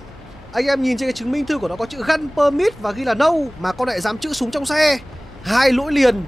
anh em nhìn trên cái chứng minh thư của nó có chữ gun permit và ghi là no mà con lại dám chữ súng trong xe. Hai lỗi liền.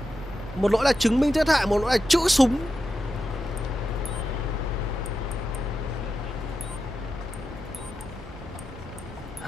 Một lỗi là chứng minh thiết hại một lỗi là chữ súng.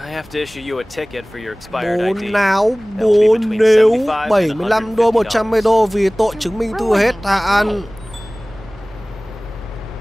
I have to issue you a ticket for your expired bố ID. nào That will bố be between nếu 75 and 75 đô 150 đô vì tội chứng minh thư hết hạn Ruining.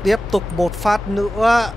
tiếp tục một phát nữa.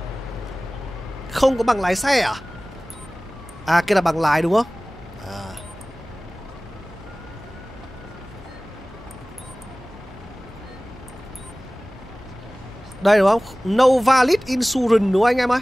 Không có bằng lái xe à À cái là bằng lái đúng không? À. Đây đúng không? No valid insurance đúng không anh em ơi?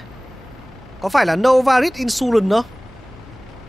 Có phải là no valid insurance không?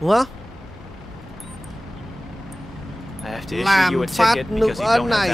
Đúng không? Làm phát nữa này.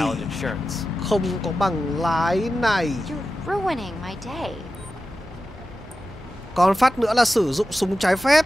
Không có bằng lái này. Còn phát nữa là sử dụng súng trái phép.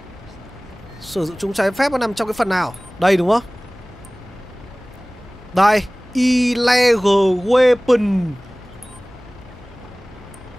Sử dụng súng trái phép nó nằm trong cái phần nào? Đây đúng không? Đây Illegal weapon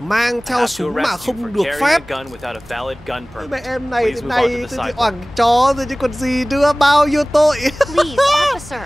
Mang theo súng mà không được phép. permit. mẹ em này thế này Tôi chỉ sidewalk. oảng chó rồi chứ còn gì nữa Bao nhiêu tội. Please, officer.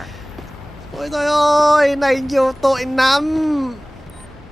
Ôi trời ơi Này nhiều tội lắm.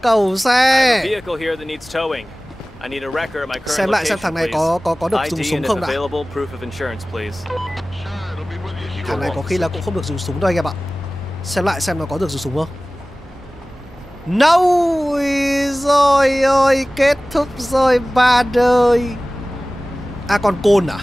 Cầu xe Xem lại xem thằng này có có có được dùng súng không đã? Thằng này có khi là cũng không được dùng súng đâu anh em ạ. Xem lại xem nó có được dùng súng không. No Rồi ôi Kết thúc rồi ba đời. À còn côn à?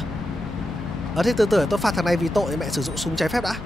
Ờ thế từ từ tôi phạt thằng này vì tội mẹ sử dụng súng trái phép đã I have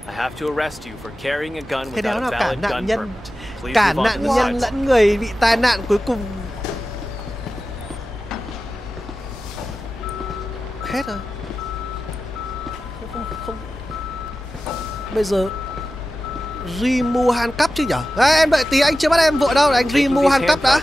to arrest you for carrying a gun Thế đó là a cả valid nạn gun nhân permit. Please Cả move on to nạn the nhân lẫn người bị tai nạn cuối cùng. Hết rồi. Không, không. Bây giờ Remove handcuff chứ nhở? Em đợi tí anh chưa bắt em vội đâu Anh remove handcuff đã.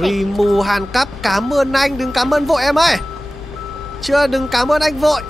Remove handcuff Cảm ơn anh Đừng cảm ơn vội em ơi. Chưa đừng cảm ơn anh vội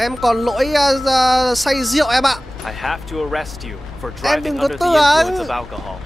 Em còn lỗi uh, uh, say rượu em ạ I have to arrest you for Em driving đừng có under the tưởng. influence of alcohol.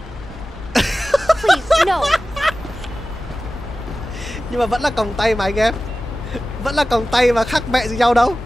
Please, no. Nhưng mà vẫn là còng tay mà anh em Vẫn là còng tay mà khác mẹ gì nhau đâu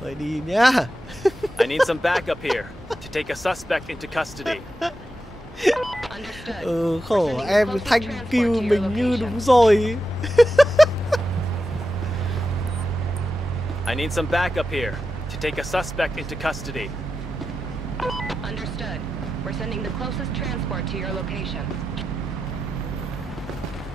Thôi đi nhá I need some backup here to take a suspect into custody. Understood. Ừ khổ em thanh kêu mình như đúng rồi I need some backup here to take a suspect into custody. Understood. We're sending the closest transport to your location.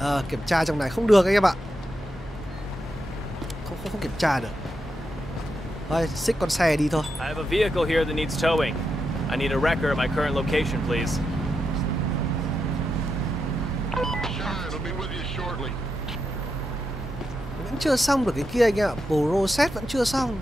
Ờ kiểm tra trong này không được anh em ạ Không không, không kiểm tra được Thôi xích con xe đi thôi I have a vehicle here that needs towing. I need a record of my current location, please. Sure, it'll be with you shortly. Vẫn chưa xong được cái kia anh ạ Process vẫn chưa xong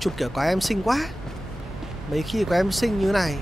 Chụp kiểu có em xinh quá Mấy khi có em xinh như này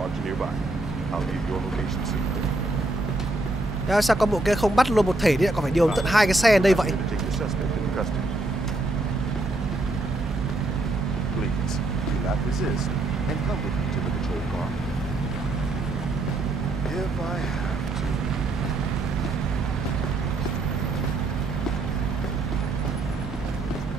parked nearby. I'll leave your location soon. Đấy, sao con bộ kia không bắt luôn một thể đi còn phải điều tận hai cái xe đây vậy.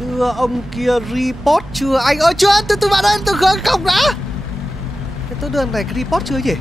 Đưa ông kia report chưa? Anh ơi chưa từ từ bạn ơi từ không đã. Cái tôi đường này report chưa gì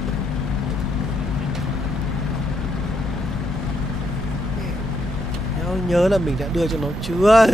Nhớ, là mình đã đưa cho nó chưa?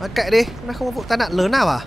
À, Kệ đi nó không có vụ tai nạn lớn nào à?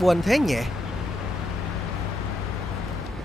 Buồn thế nhỉ?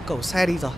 Cẩu xe đi rồi.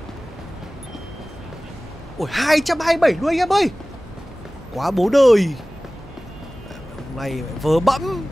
Ôi 227 luôn anh em ơi! Quá bố đời. Hôm nay vớ bẫm.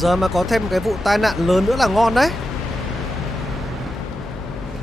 Giờ mà có thêm một cái vụ tai nạn lớn nữa là ngon đấy.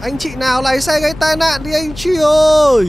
Anh chị nào lái xe gây tai nạn đi anh chị ơi.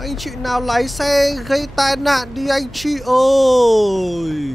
Anh chị nào lái xe gây tai nạn đi anh chị ơi.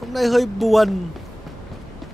Hôm nay hơi buồn.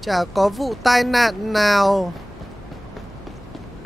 Chả có vụ tai nạn nào.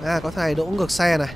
À có thằng này đỗ ngược xe này.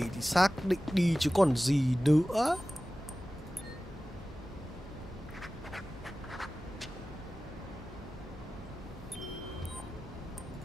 Này thì xác định đi chứ còn gì nữa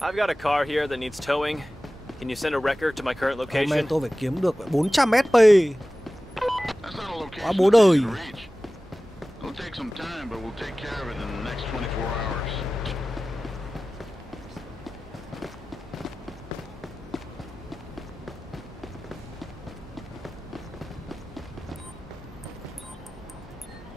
I've got a car here that needs towing. Can you send a record to my current location? tôi phải kiếm được 400 SP location bố đời. It'll take some time, but we'll take care of it in the next 24 hours.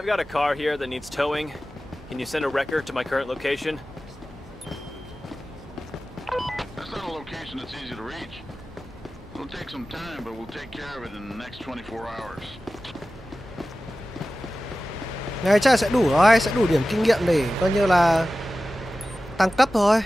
I've got a car here that needs towing. Can you send a record to my current location? That's not a location that's easy to reach. It'll take some time, but we'll take care of it in the next 24 hours. Ngày chắc là sẽ đủ thôi, sẽ đủ điểm kinh nghiệm để coi như là tăng cấp thôi.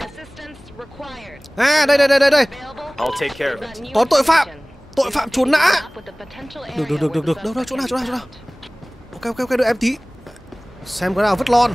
Assistance required. À đây đây đây đây đây. Available I'll take care of is it. that new Có tội phạm. Tội phạm trốn nã. Được, được, được, được, được. Đâu, đâu, chỗ nào, chỗ nào, chỗ nào? Ok ok ok đợi em tí. Xem cái nào vứt lon.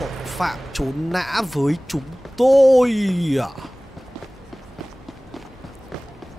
Tội phạm trốn nã với chúng tôi à?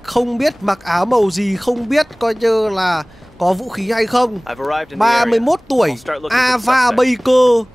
Không biết mặc áo màu gì, không biết coi như là có vũ khí hay không. I've arrived in the area. 31 tuổi, Ava. Baker.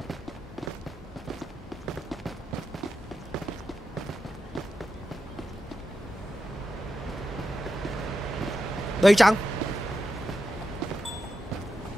Đây chăng?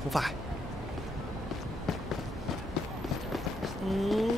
Không phải. Ừ.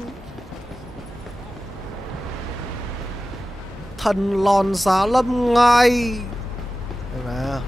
Thần lòn giá lâm ngay. Đây mà.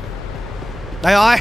Đây rồi.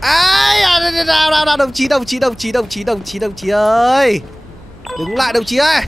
Ai à, nào, nào, nào, nào, đồng chí, đồng chí, đồng chí, đồng chí, đồng chí, đồng chí ơi. Đứng lại đồng chí ơi.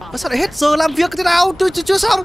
Mà sao lại hết giờ làm việc thế nào? Tôi chưa, chưa xong.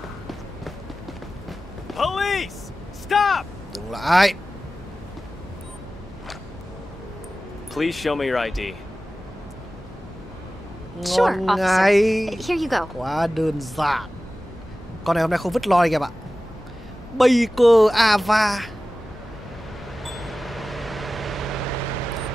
Stop! Dừng lại. Please show me your ID. Sure, ngay. Here you go. Quá đơn giản. Con này hôm nay không vứt loi kìa bạn. Baker Ava.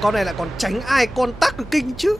Con này lại còn tránh ai con tắc được kinh chứ.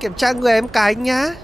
Kiểm tra người em cái nhá.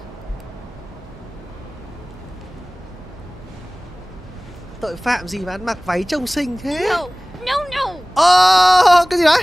Tội phạm gì mà ăn mặc váy trông xinh thế? No, no, no. Ờ, cái gì đấy?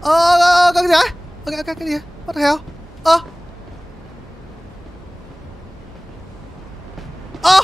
Ờ, ờ, cái gì đấy? Ờ, cái, cái, cái gì? What the hell? Ờ. Ờ.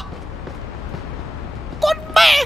Con mẹ.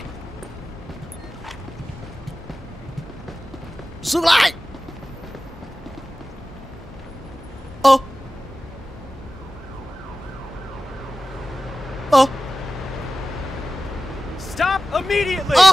Dừng lại. Ờ. Ờ. Stop immediately! Ờ.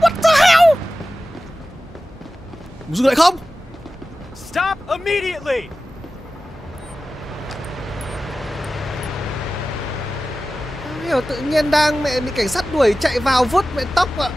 What the hell? Dừng lại không? Stop immediately! Không hiểu tự nhiên đang mẹ bị cảnh sát đuổi chạy vào vuốt mẹ tóc ạ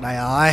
Đây rồi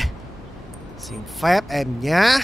Xin phép em nhá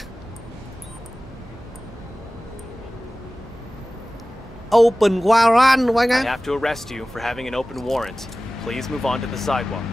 Open warrant của anh I have to arrest you for having an open warrant. Please move on to the sidewalk.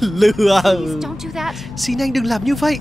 Lừa Please don't do that. Xin anh đừng làm như vậy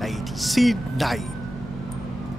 Này thì xin này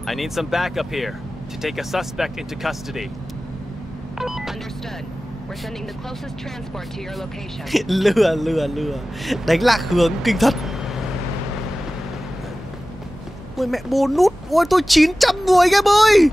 I need some backup here to take a suspect into custody. Understood. We're sending the closest transport to your location. lừa lừa lừa đánh lạc hướng kinh thật ôi mẹ bồ nút ôi tôi 900 người anh em ơi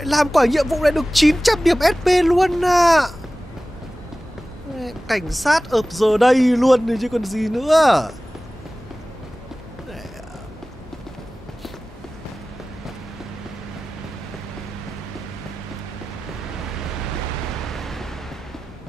lại làm quả nhiệm vụ này được 900 điểm SP luôn à. Cảnh sát ập giờ đây luôn thì chứ còn gì nữa. À.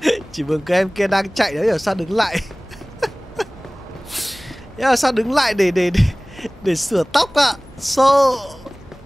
Chỉ mừng các em kia đang chạy đấy ở sao đứng lại? Thế sao đứng lại để để để, để sửa tóc ạ? Sợ.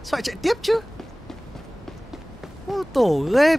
Sao lại chạy tiếp chứ? Tổ game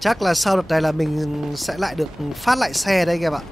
Chắc là sau đợt này là mình sẽ lại được phát lại xe đây các bạn.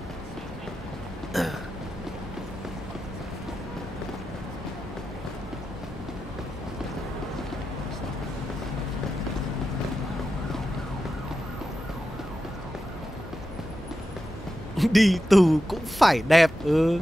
Đi từ cũng phải đẹp Ừ.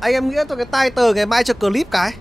Anh em nghĩ tôi cái tai ngày mai cho clip cái.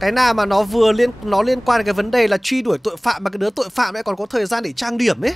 Cái nào mà nó vừa liên nó liên quan đến cái vấn đề là truy đuổi tội phạm mà cái đứa tội phạm lại còn có thời gian để trang điểm ấy.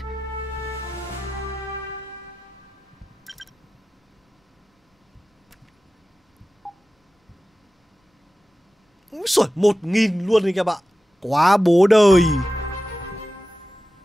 Úi một nghìn luôn đi các bạn. Quá bố đời.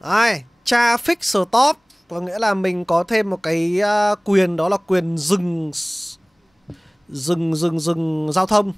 Ai, Cha fix stop. Có nghĩa là mình có thêm một cái uh, quyền đó là quyền dừng Dừng, dừng, dừng giao thông.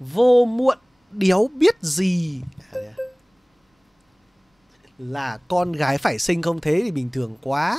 Vô muộn đéo biết gì. Là con gái phải sinh không thế thì bình thường quá.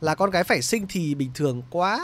Là con gái phải sinh thì bình thường quá.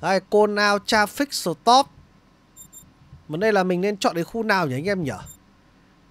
Đây, cô nào traffic stop Vấn đây là mình nên chọn đến khu nào nhỉ anh em nhỉ?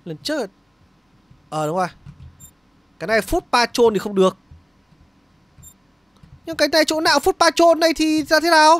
Lần trước Ờ đúng rồi Cái này food patrol thì không được Nhưng cái này chỗ nào pa patrol này thì ra thế nào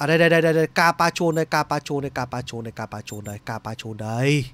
À đây đây đây đây, đây. Capachon đây, Capachon đây, Capachon đây, Capachon đây, Capachon đây.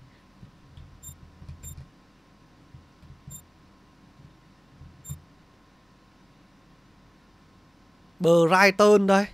Brighton đây.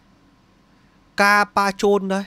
Capachon đây.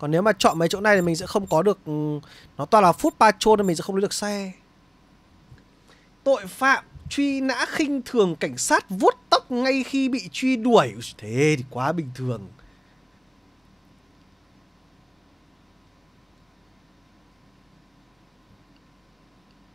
Còn nếu mà chọn mấy chỗ này thì mình sẽ không có được ừ, Nó toàn là food patrol nên mình sẽ không lấy được xe. Tội phạm truy nã khinh thường cảnh sát vuốt tóc ngay khi bị truy đuổi. Thế thì quá bình thường.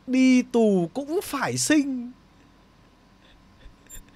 Đi tù cũng phải sinh.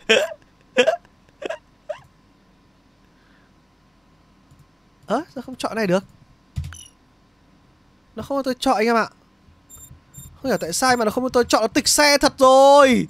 ớ à, sao không chọn này được? Nó không cho tôi chọn anh em ạ. Không hiểu tại sao mà nó không cho tôi chọn nó tịch xe thật rồi.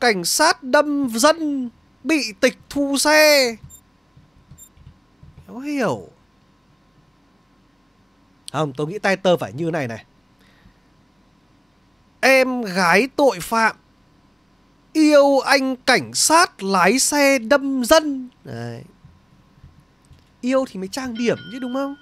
Cảnh sát đâm dân Bị tịch thu xe. Không hiểu. Không tôi nghĩ tay tơ phải như này này. Em gái tội phạm. Yêu anh cảnh sát lái xe đâm dân. Đấy. Yêu thì mới trang điểm chứ đúng không?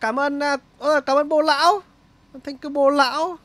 Cảm ơn uh, Cảm ơn bố lão. Thanh cơ bố lão.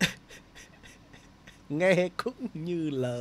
Nghe cũng như là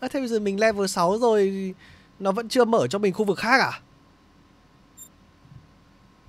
à, Thế bây giờ mình level 6 rồi. Nó vẫn chưa mở cho mình khu vực khác à?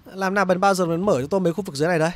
Làm nào bần bao giờ nó mở cho tôi mấy khu vực dưới này đây.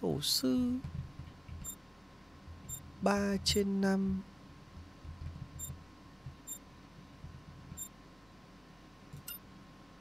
Tổ sư. 3 trên 5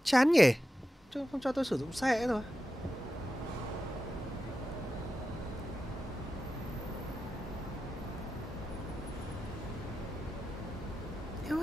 Chán nhỉ? Chứ không cho tôi sử dụng xe rồi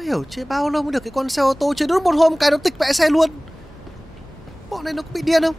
Hiểu hiểu chơi bao lâu mới được cái con xe ô tô Chơi đúng một hôm cái nó tịch vẽ xe luôn. Bọn này nó có bị điên không?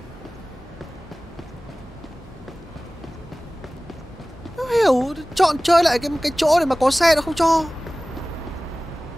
Không hiểu, Chọn chơi lại cái cái chỗ để mà có xe nó không cho.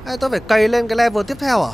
Hay tôi phải cày lên cái level tiếp theo à?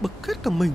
Bực hết cả mình.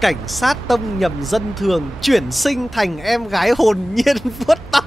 Cảnh sát tông nhầm dân thường chuyển sinh thành em gái hồn nhiên vuốt tóc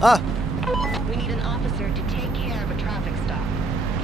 à.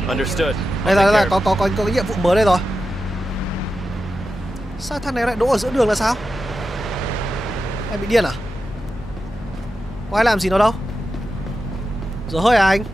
Understood. Đây là, đây là có, có có có cái nhiệm vụ mới đây rồi. Sao thằng này lại đỗ ở giữa đường là sao? Em bị điên à? Có ai làm gì nó đâu? Rồi, hơi à anh?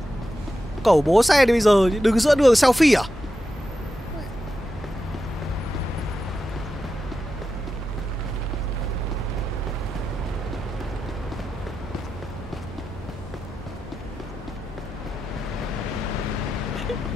Cẩu bố xe đi bây giờ, Đứng giữa đường selfie à?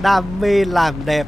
Đam mê làm đẹp,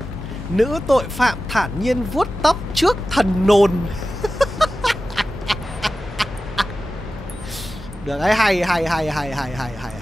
Nữ tội phạm thản nhiên vuốt tóc trước thần nồn. Được đấy, hay hay hay hay hay hay hay.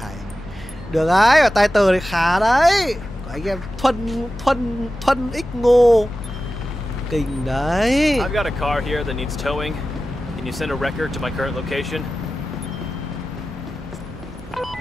Được đấy, và tay tờ thì khá đấy Của anh em Thuân, Thuân, Thuân X Ngô Kinh đấy I've got a car here that needs towing. Can you send a record to my current location?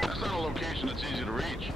That's not a location that's easy to reach.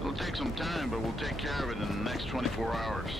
It'll take some time, but we'll take care of it in the next 24 hours.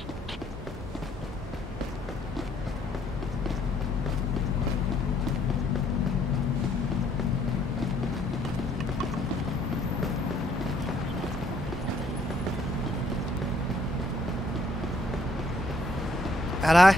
À đây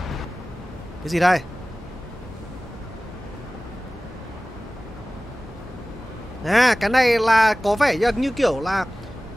Cái gì đây? À cái này là có vẻ như, như kiểu là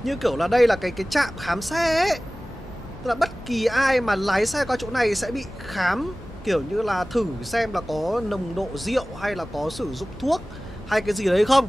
Như kiểu là đây là cái cái trạm khám xe ấy. Tức là bất kỳ ai mà lái xe qua chỗ này sẽ bị khám Kiểu như là thử xem là có nồng độ rượu hay là có sử dụng thuốc Hay cái gì đấy không.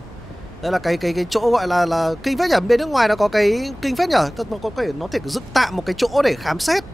Đây là cái cái cái chỗ gọi là là kinh phết nhở bên nước ngoài nó có cái kinh phết nhở tức nó có thể nó thể dựng tạm một cái chỗ để khám xét.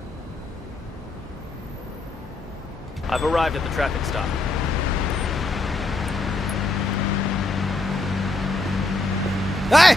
I've arrived at the traffic stop. Đây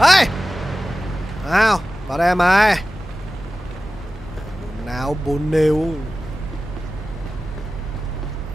Đây Nào, Vào đây mày Bồn nào bồn nêu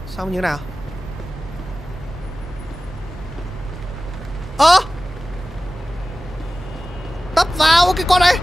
Xong như nào? Ơ! À! Tấp vào cái con này.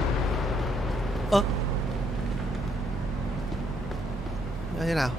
Nó thế nào?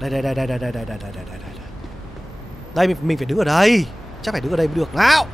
Đây đây đây đây đây đây đây đây đây đây đây. Đây đây mình, mình phải đứng ở đây. Chắc phải đứng ở đây mới được. Nào!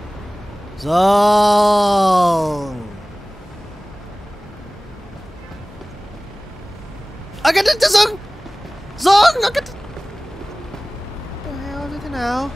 Rồi À cái cái dừng Dừng à, cái Heo như thế nào?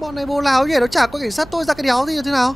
Bọn này bố láo nhỉ Nó chả có cảnh sát tôi ra cái đéo gì như thế nào?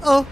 Ờ.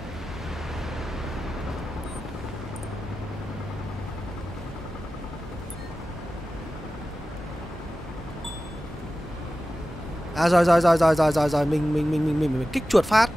À rồi rồi rồi rồi rồi rồi rồi mình mình mình mình mình, mình kích chuột phát.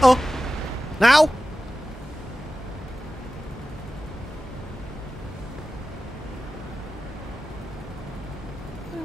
Ơ. Nào.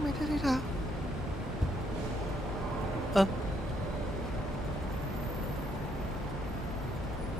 Mày thế nào? Ơ.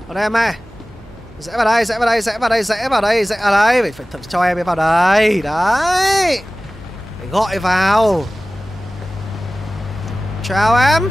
Ở đây em ơi Rẽ vào đây, rẽ vào đây, rẽ vào đây, rẽ vào đây, rẽ vào đây. Phải, phải thật cho em ấy vào đây. Đấy. Phải gọi vào. Chào em.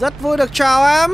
Rất vui được chào em.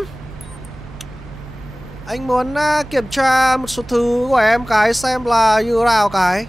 Anh muốn uh, kiểm tra một số thứ của em cái xem là như thế nào cái.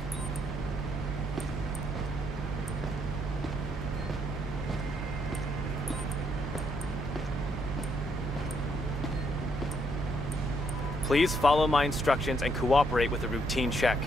Please follow my instructions and cooperate with the routine check.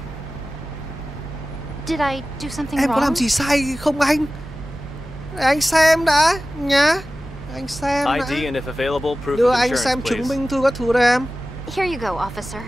Did I do something Em có wrong? làm gì sai không anh anh xem đã Nhá Anh xem đã ID and if available, proof Đưa of anh xem please. chứng minh thư các thứ đây em Here you go, officer.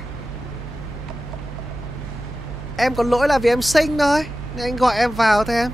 Em có lỗi là vì em xinh thôi Nên anh gọi em vào thôi em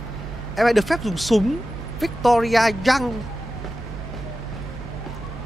Em lại được phép dùng súng Victoria Young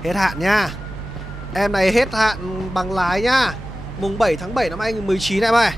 Hết hạn nha Em này hết hạn bằng lái nhá. Mùng 7 tháng 7 năm 2019 em ơi.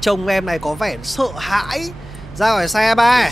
Chồng em này có vẻ sợ hãi. Ra khỏi xe ba.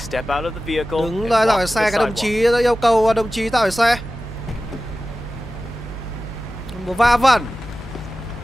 Đứng ra khỏi xe Cái đồng chí yêu cầu đồng chí ra khỏi xe. Có va vẩn.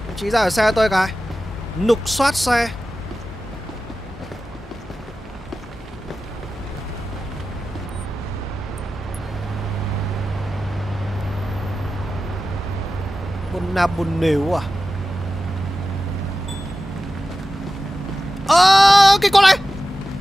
Đồng chí ra khỏi xe tôi cái. Nục soát xe Con na bồn nếu à? Ơ, cái con này!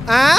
À!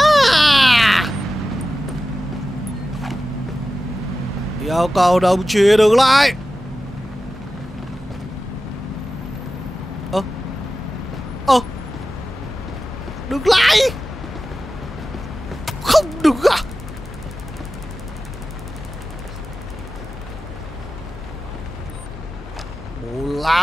Yêu cầu đồng chí đứng lại! Ơ Ơ, Đứng lại!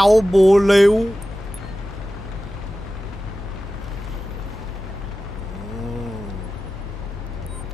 đau bồ liu.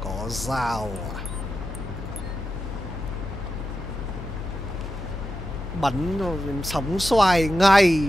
Có dao à? Bắn sóng xoài ngay.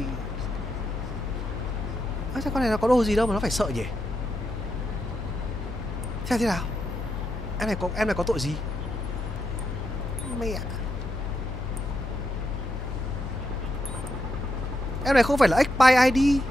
À, con này nó có đồ gì đâu mà nó phải sợ nhỉ? Sao thế nào? Em này có em này có tội gì? Mẹ Em này không phải là expire ID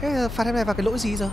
Thế phạt em này vào cái lỗi gì giờ?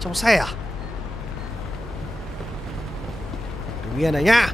Trong xe à? Đừng yên này nhá.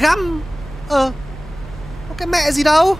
Găm. Ờ. Có cái mẹ gì đâu?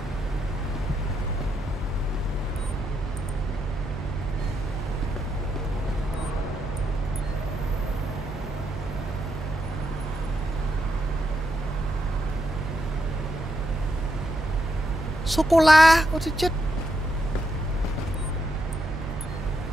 Sô-cô-la Ôi chết chết.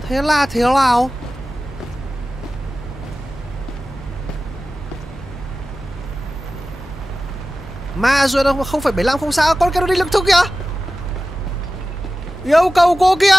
Thế là, thế nào? Ma rồi đâu, không phải 75 không sao. Con cái nó đi lực thúc kìa. Yêu cầu cô kia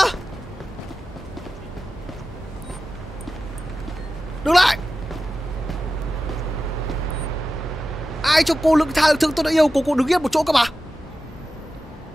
Đứng lại. Ai cho cô lượng tha lực thương tôi đã yêu cô cô đứng yên một chỗ cơ mà.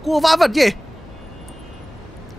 Cô va vẩn gì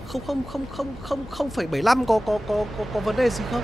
Không không không không không không phải bảy có có có có có vấn đề gì không?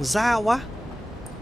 Dao á?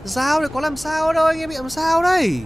Dao này có làm sao đâu anh em bị làm sao đây?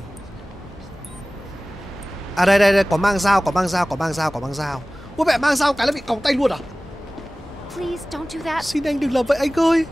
À đây đây đây có mang dao có mang dao có mang dao có mang dao. Ôi mẹ mang dao cái là bị còng tay luôn à? Please don't do that. Xin anh đừng làm vậy anh ơi.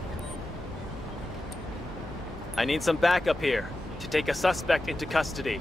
I need some backup here to take a suspect into custody.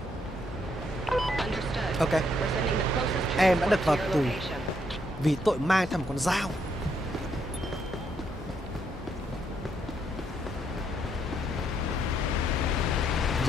Ok. We're sending the closest Em đã được vào tù. Vì tội mang theo một con dao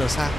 Giờ sao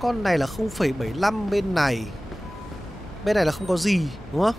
Con này là 0,75 bên này Bên này là không có gì đúng không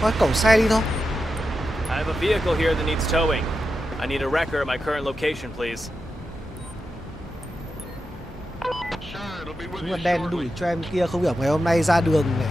Thôi cổng xe đi thôi I have a vehicle here that needs towing. I need a wrecker at my current location, please. Sure, it'll be with Đúng là đen đuổi cho em kia, không hiểu ngày hôm nay ra đường này.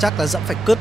Chắc là dẫm phải cứt,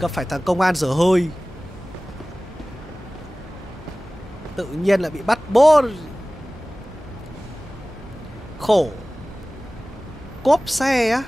Gặp phải thằng công an dở hơi. Tự nhiên là bị bắt bố Khổ. Cốp xe á.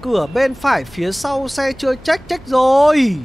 Cửa bên phải phía sau xe chưa trách trách rồi.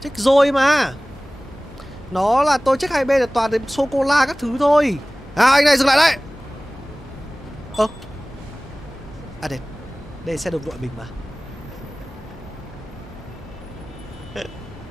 Trách rồi mà. Nó là tôi trách hai bên là toàn đến sô-cô-la các thứ thôi. À anh này dừng lại đây Ơ À đây Đây xe đồng đội mình mà.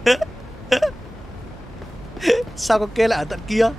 Sao con kia lại ở tận kia?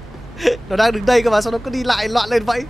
Nó đang đứng đây cơ mà, Sao nó cứ đi lại loạn lên vậy?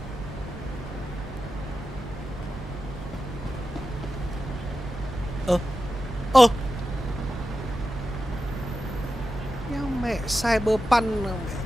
Ơ Ơ. Nhau mẹ Cyberpunk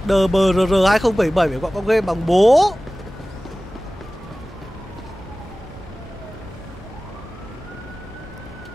DBRR 2077 phải gọi con game bằng bố.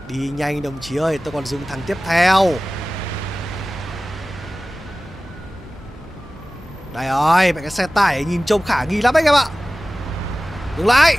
Đi nhanh, đồng chí ơi, Tôi còn dùng thằng tiếp theo. Đây rồi Mẹ cái xe tải nhìn trông khả nghi lắm anh em ạ. Dừng lại.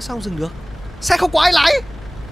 Sao không dừng được? Xe không có ai lái.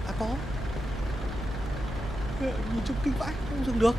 À có. Nhìn trông kinh vãi, Không dừng được.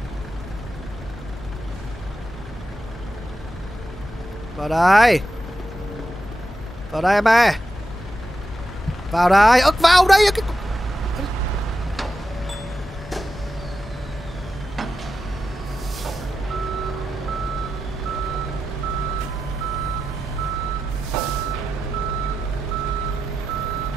Vào đây. Vào đây em ơi. Vào đây ức vào đây cái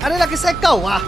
À đây là cái xe cẩu à?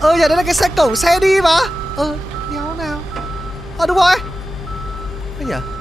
Ờ giờ dạ, đây là cái xe cẩu xe đi mà. Ờ đéo nào. À đúng rồi. Cái gì à?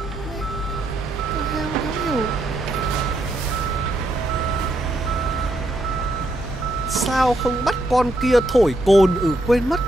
Sao không bắt con kia thổi cồn Ừ quên mất?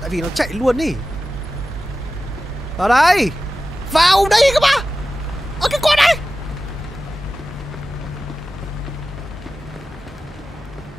Tại vì nó chạy luôn ý. Vào đây. Vào đây các bạn Ở cái con này.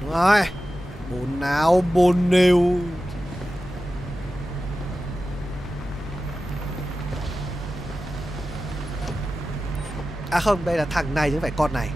Đúng rồi. Bồn nào bồn nêu. À không, đây là thằng này chứ không phải con này.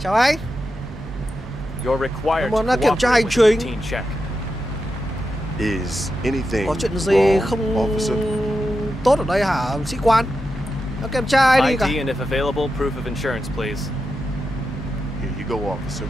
Chào anh. Muốn kiểm tra hành anything Có chuyện gì wrong, không officer? tốt ở đây hả sĩ quan? Nó kiểm tra ai đi ID cả? and if available, proof of insurance, please. Here you go, officer.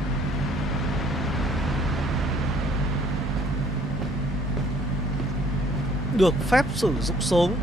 Được phép sử dụng súng.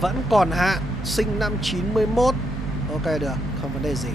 Vẫn còn hạn Sinh năm 91 Ok được. Không vấn đề gì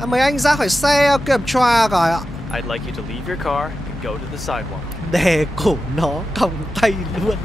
À mấy anh ra khỏi xe kiểm tra rồi ạ. I'd like you to leave your car and go to the sidewalk. Đè cổ nó còng tay luôn.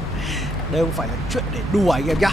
Đây không phải là chuyện để đùa anh em nhá.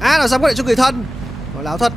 À nó dám gọi điện cho người thân? Nói láo thật.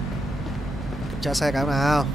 Kiểm tra xe cái nào.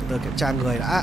Từ từ kiểm tra người đã.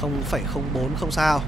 Không phẩy không bốn không sao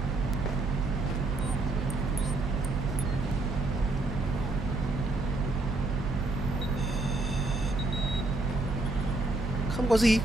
không có gì?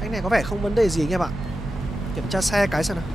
Anh này có vẻ không vấn đề gì anh em ạ. Kiểm tra xe cái xem nào.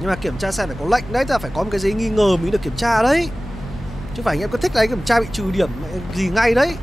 Nhưng mà kiểm tra xe phải có lệnh đấy ta phải có một cái giấy nghi ngờ mới được kiểm tra đấy. Chứ phải anh em cứ thích là anh kiểm tra bị trừ điểm gì ngay đấy.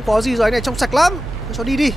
Không có gì rồi anh này trong sạch lắm. Cho đi đi.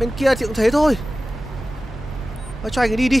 Bên kia thì cũng thế thôi. Thôi cho anh ấy đi đi.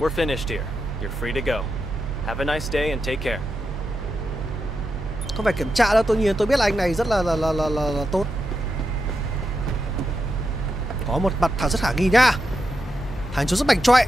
We're finished here. You're free to go. Have a nice day and take care. không phải kiểm tra đâu tôi nhìn tôi biết là anh này rất là là là là, là, là tốt. Có một mặt thằng rất khả nghi nhá thằng chú rất bảnh trọe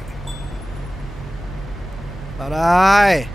vào đây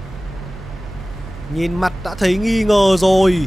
nhìn mặt đã thấy nghi ngờ rồi.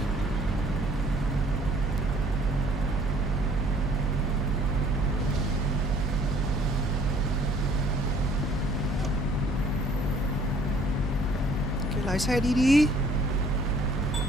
Cái lái xe đi đi.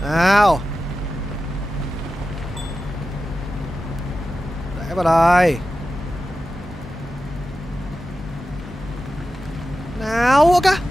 Nào. Để vào đây. Nào ok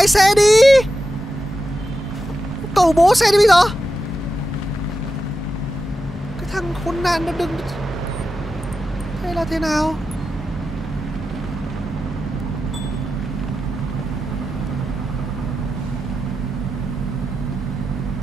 lái xe đi. Cầu bố xe đi bây giờ. Cái thằng khốn nạn nó đừng Thế là thế nào?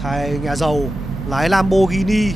Thầy, nhà giàu, lái Lamborghini.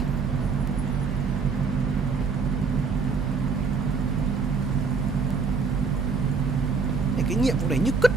Để cái nhiệm vụ này như cất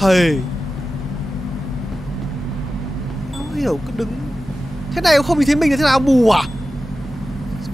thầy thề hiểu cứ đứng. Thế này không nhìn thấy mình là thế nào, bù à?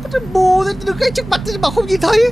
Có thể bù đứng ngay trước mặt thế mà không nhìn thấy.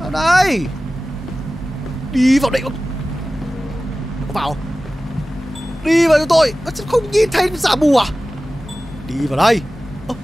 Vào đây. Đi vào đây. Vào. Đi vào cho tôi. Nó sẽ không nhìn thấy giả bù à? Đi vào đây Ơ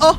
Ơ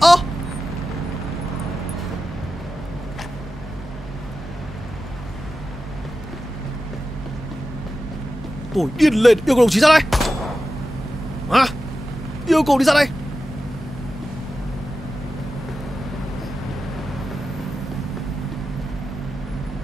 Ơ Tôi điên lên Yêu cầu đồng chí ra đây Hả Yêu cầu đi ra đây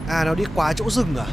À nó đi quá chỗ rừng à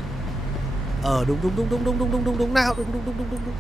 Ờ đúng đúng đúng đúng đúng đúng đúng đúng đúng nào đúng đúng đúng đúng đúng đúng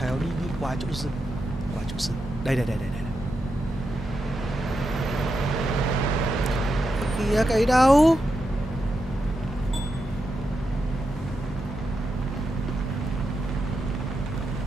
Theo đi đi qua chỗ rừng Qua chỗ rừng Đây đây đây đây đây Kìa cái đâu?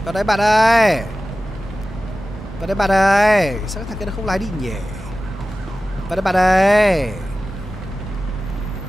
Vào đây bạn ơi. Vào đây bạn ơi. Sao cái thằng kia nó không lái đi nhỉ? Vào đây bạn ơi.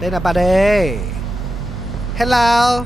Đây là bạn ơi. Hello.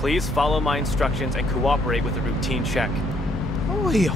Please follow my instructions and cooperate with the routine check. Hiểu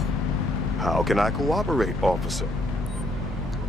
How can I cooperate, officer?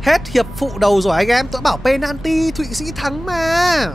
Hết hiệp phụ đầu rồi anh em. Tôi bảo penalty Thụy Sĩ thắng mà.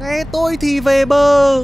Nghe tôi thì về bờ.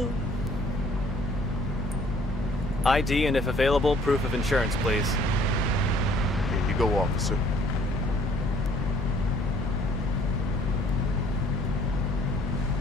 ID and if available, proof of insurance, please. Here you go, officer.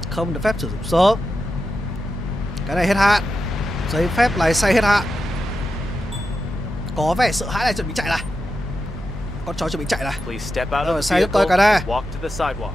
Không được phép sử dụng sớm Cái này hết hạn. Giấy phép lái xe hết hạn. Có vẻ sợ hãi này chuẩn bị chạy này Con chó chuẩn bị chạy này. Rồi, xe giúp tôi the sidewalk.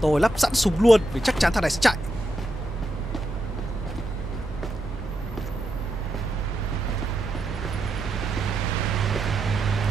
Tôi lắp sẵn súng luôn Vì chắc chắn thằng này sẽ chạy.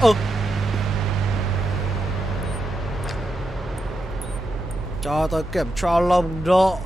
Ờ. Cho tôi kiểm tra lồng độ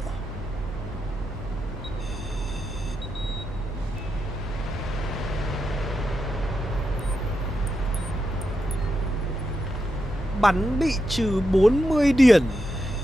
Bắn bị trừ 40 điểm.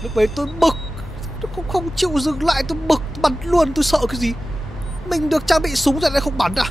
Lúc đấy tôi bực. Tôi không, không chịu dừng lại tôi bực tôi bắn luôn tôi sợ cái gì? Mình được trang bị súng rồi lại không bắn à?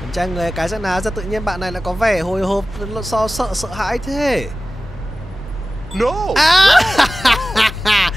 Kiểm tra người cái dẫn ná ra tự nhiên bạn này lại có vẻ hồi hộp so sợ sợ hãi thế. No! À!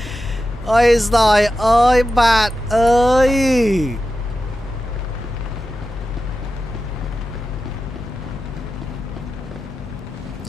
Ôi giời ơi bạn ơi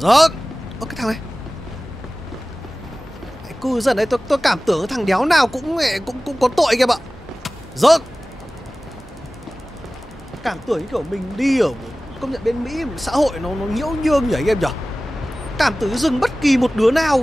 Rớt Ơ, cái thằng này. Cái Cư dần đấy, tôi tôi cảm tưởng cái thằng đéo nào cũng cũng cũng có tội kìa bạn. Rớt Cảm tưởng như kiểu mình đi ở công nhận bên Mỹ xã hội nó nó nhiễu nhương nhỉ anh em nhỉ? Cảm tưởng dừng bất kỳ một đứa nào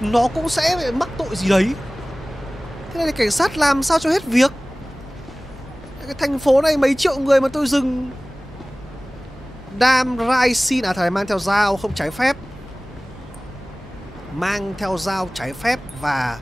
nó cũng sẽ mắc tội gì đấy. Thế này là cảnh sát làm sao cho hết việc? Cái thành phố này mấy triệu người mà tôi dừng. Đam Rai xin à thầy mang theo dao không trái phép Mang theo dao trái phép và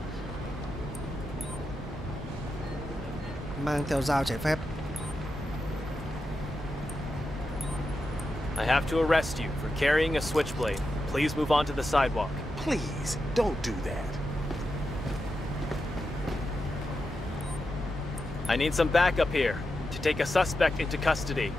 Mang theo dao trái phép I have to arrest you for carrying a switchblade. Please move on to the sidewalk. Please, don't do that. I need some backup here to take a suspect into custody.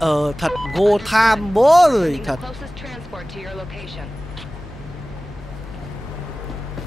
Ờ thật vô tham bố rồi thật. closest transport to your location.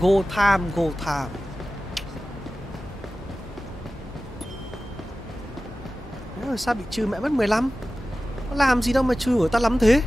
Go time, go rồi sao bị trừ mẹ mất 15 Nó làm gì đâu mà trừ của ta lắm thế?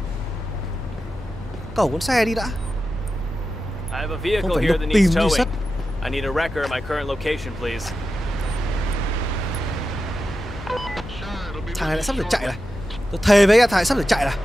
Cẩu con xe đi đã. Không phải lục tìm towing. sắt. I need a wrecker at my current location, please. Thằng này lại sắp được chạy này Tôi thề với em thằng sắp được chạy này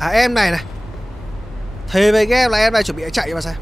À em này này. Thề với em là em này chuẩn bị chạy mà xem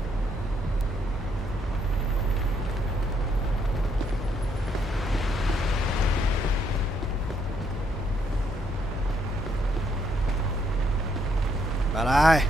Vào đây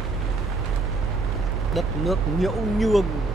Đất nước nhiễu nhương.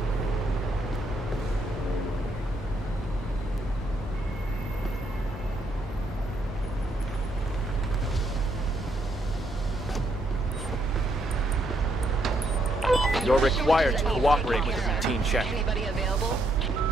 You're required to cooperate with the routine check. Anybody available?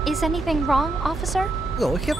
Is anything wrong, officer? Rồi khiếp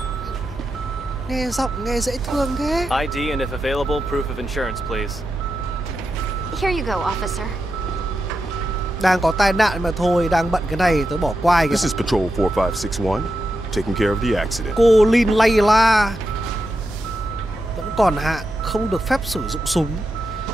Nghe giọng nghe dễ thương thế ID and if available, proof of insurance, please. Here you go, officer. Đang có tai nạn mà thôi Đang bận cái này tớ bỏ qua kìa This is Patrol 4561, taking care of the accident. Cô Lin Layla Vẫn còn hạn Không được phép sử dụng súng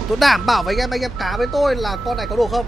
Tôi đảm bảo với anh em Anh em cá với tôi là con này có đồ không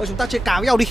Bây chúng ta chơi cá với nhau đi.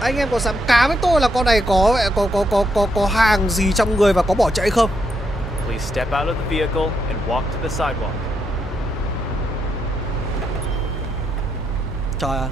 Anh em có dám cá với tôi là con này có có có có có, có hàng gì trong người và có bỏ chạy không? Please step out of the vehicle and walk to the sidewalk. Trời ơi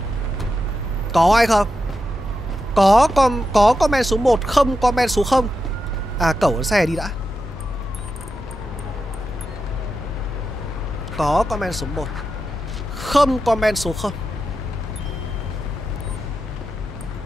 Có hay không? Có com, có comment số 1 Không comment số 0 À cẩu con xe đi đã. Có comment số 1 Không comment số 0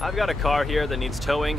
I've got a car here that needs towing.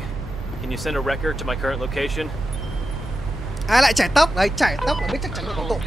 Can you send a wrecker to my current location? Ai lại chải tóc Đấy chải tóc là biết chắc chắn là có tội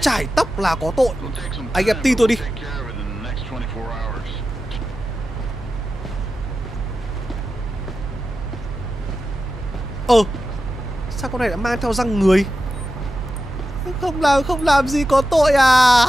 chải tóc là có tội Anh em tin tôi đi we'll take care of it in the next 24 hours. Ờ Sao con này đã mang theo răng người Không làm không làm gì có tội à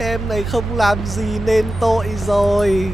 Em này không làm gì nên tội rồi.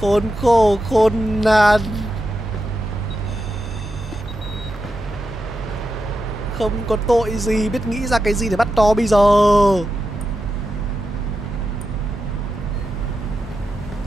Khốn khổ, khốn nạn. Không có tội gì, Biết nghĩ ra cái gì để bắt to bây giờ.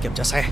Kiểm tra xe.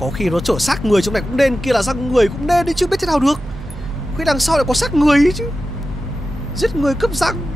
Có khi nó chở xác người trong này cũng nên, Kia là xác người cũng nên đấy chứ, biết thế nào được. Khi đằng sau lại có xác người chứ. Giết người cướp răng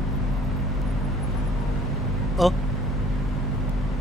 Ờ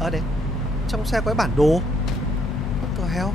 Ờ đấy. Trong xe có cái bản đồ. What the hell?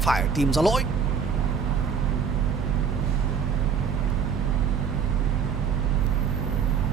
Phải tìm ra lỗi.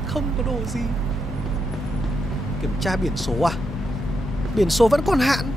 Không có đồ gì. Kiểm tra biển số à? Biển số vẫn còn hạn.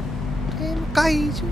Thế nó cay chứ.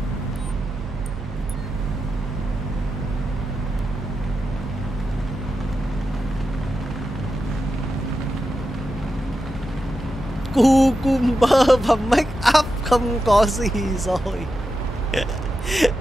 Cucumber và make up không có gì rồi.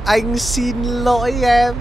Anh xin lỗi em.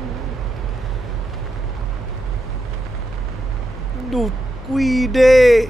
Đụt quy đê.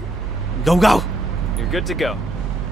Go go You're good to go.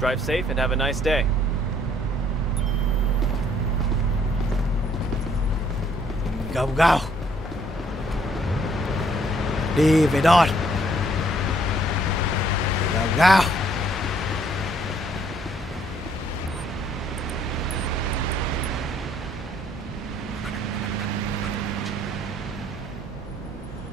Drive safe and have a nice day. Go go Đi về đòn Go go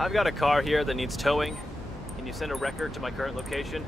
I've got a car here that needs towing. Can you send a record to my current location?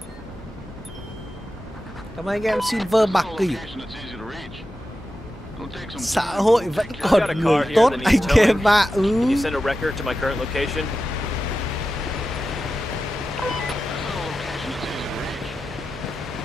Cảm ơn anh em Silver bạc It's a kỷ location that's easy to reach. It'll take some Xã time, hội but vẫn we'll take care of I've got còn a người car here tốt that anh needs towing. em ạ ừ. Can you send a record to my current location? That's not a location that's easy to reach.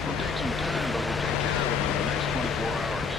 It'll take some time, but we'll take care of it in the next 24 hours.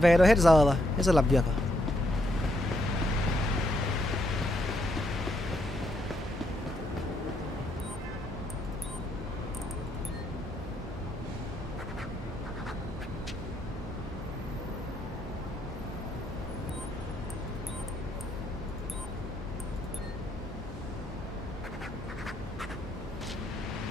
Về đâu hết giờ rồi, Hết giờ làm việc rồi.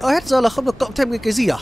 Ơ hết giờ là không được cộng thêm cái cái gì à?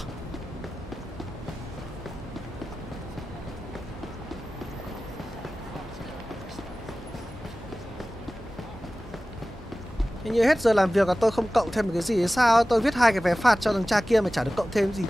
Hết giờ làm việc và tôi không cộng thêm cái gì hay sao? Tôi viết hai cái vé phạt cho thằng cha kia mà chả được cộng thêm gì.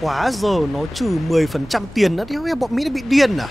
Quá giờ nó trừ 10% tiền đó Thì bọn Mỹ nó bị điên à?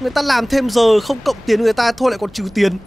Người ta làm thêm giờ không cộng tiền người ta, thôi lại còn trừ tiền.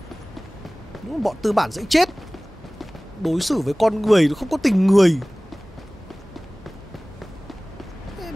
Đúng là bọn tư bản dễ chết. Đối xử với con người nó không có tình người.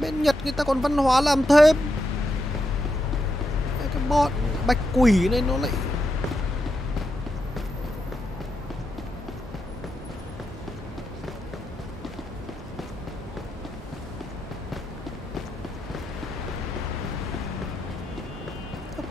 Bên Nhật người ta còn văn hóa làm thêm. Cái bọn bạch quỷ này nó lại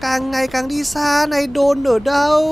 Càng ngày càng đi xa này đồn ở đâu?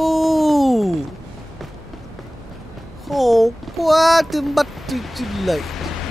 Khổ quá từ bắt tôi, lại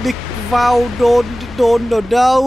địch vào đồn đồn ở đâu?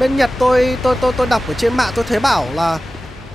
Bên Nhật tôi tôi tôi tôi đọc ở trên mạng tôi thấy bảo là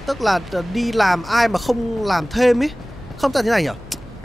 tức là đi làm ai mà không làm thêm ấy không thật thế này nhỉ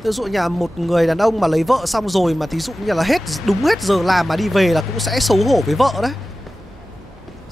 ví dụ nhà một người đàn ông mà lấy vợ xong rồi mà thí dụ như là hết đúng hết giờ làm mà đi về là cũng sẽ xấu hổ với vợ đấy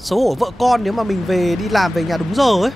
xấu hổ vợ con nếu mà mình về đi làm về nhà đúng giờ ấy.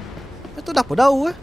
Thế tôi đọc ở đâu ấy?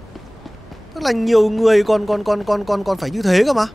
Tức là nhiều người còn còn còn còn còn còn phải như thế cơ mà.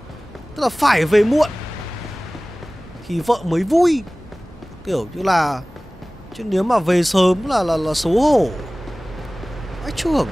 Tức là phải về muộn. Thì vợ mới vui. Kiểu như là, chứ nếu mà về sớm là là là xấu hổ. Ấy trưởng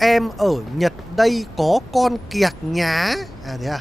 Em ở Nhật đây có con kiệt nhá À thế à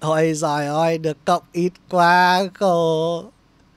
Ôi giời ơi, được cộng ít quá khổ.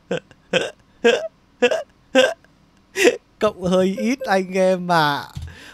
cộng hơi ít anh em mà.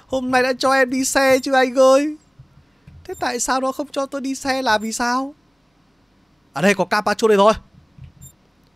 Hôm nay đã cho em đi xe chứ anh ơi. Thế tại sao nó không cho tôi đi xe là vì sao? Ở đây có Capacho đây rồi.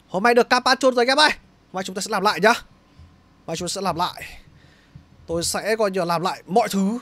Hôm nay được Capacho rồi anh em ơi. Mai chúng ta sẽ làm lại nhá. Mai chúng ta sẽ làm lại. Tôi sẽ coi như làm lại mọi thứ.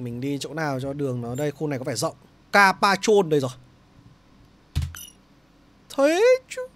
Mình đi chỗ nào cho đường nó đây Khu này có vẻ rộng Capachon đây rồi Thế chứ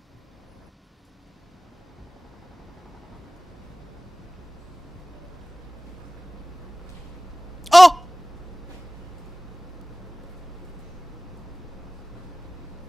Ô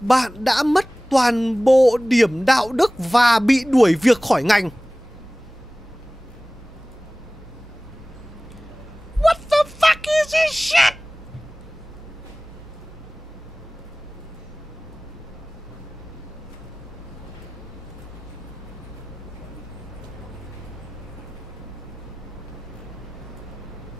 Bạn đã mất toàn bộ điểm đạo đức và bị đuổi việc khỏi ngành What the fuck is this shit?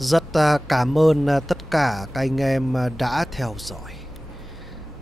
Rất à, cảm ơn à, tất cả các anh em à, đã theo dõi.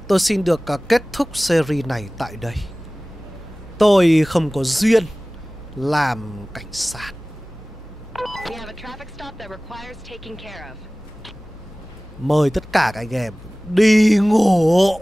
Tôi xin được kết thúc series này tại đây. Tôi không có duyên làm cảnh sát. Mời tất cả các anh em đi ngủ.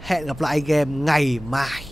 Hẹn gặp lại anh em ngày mai.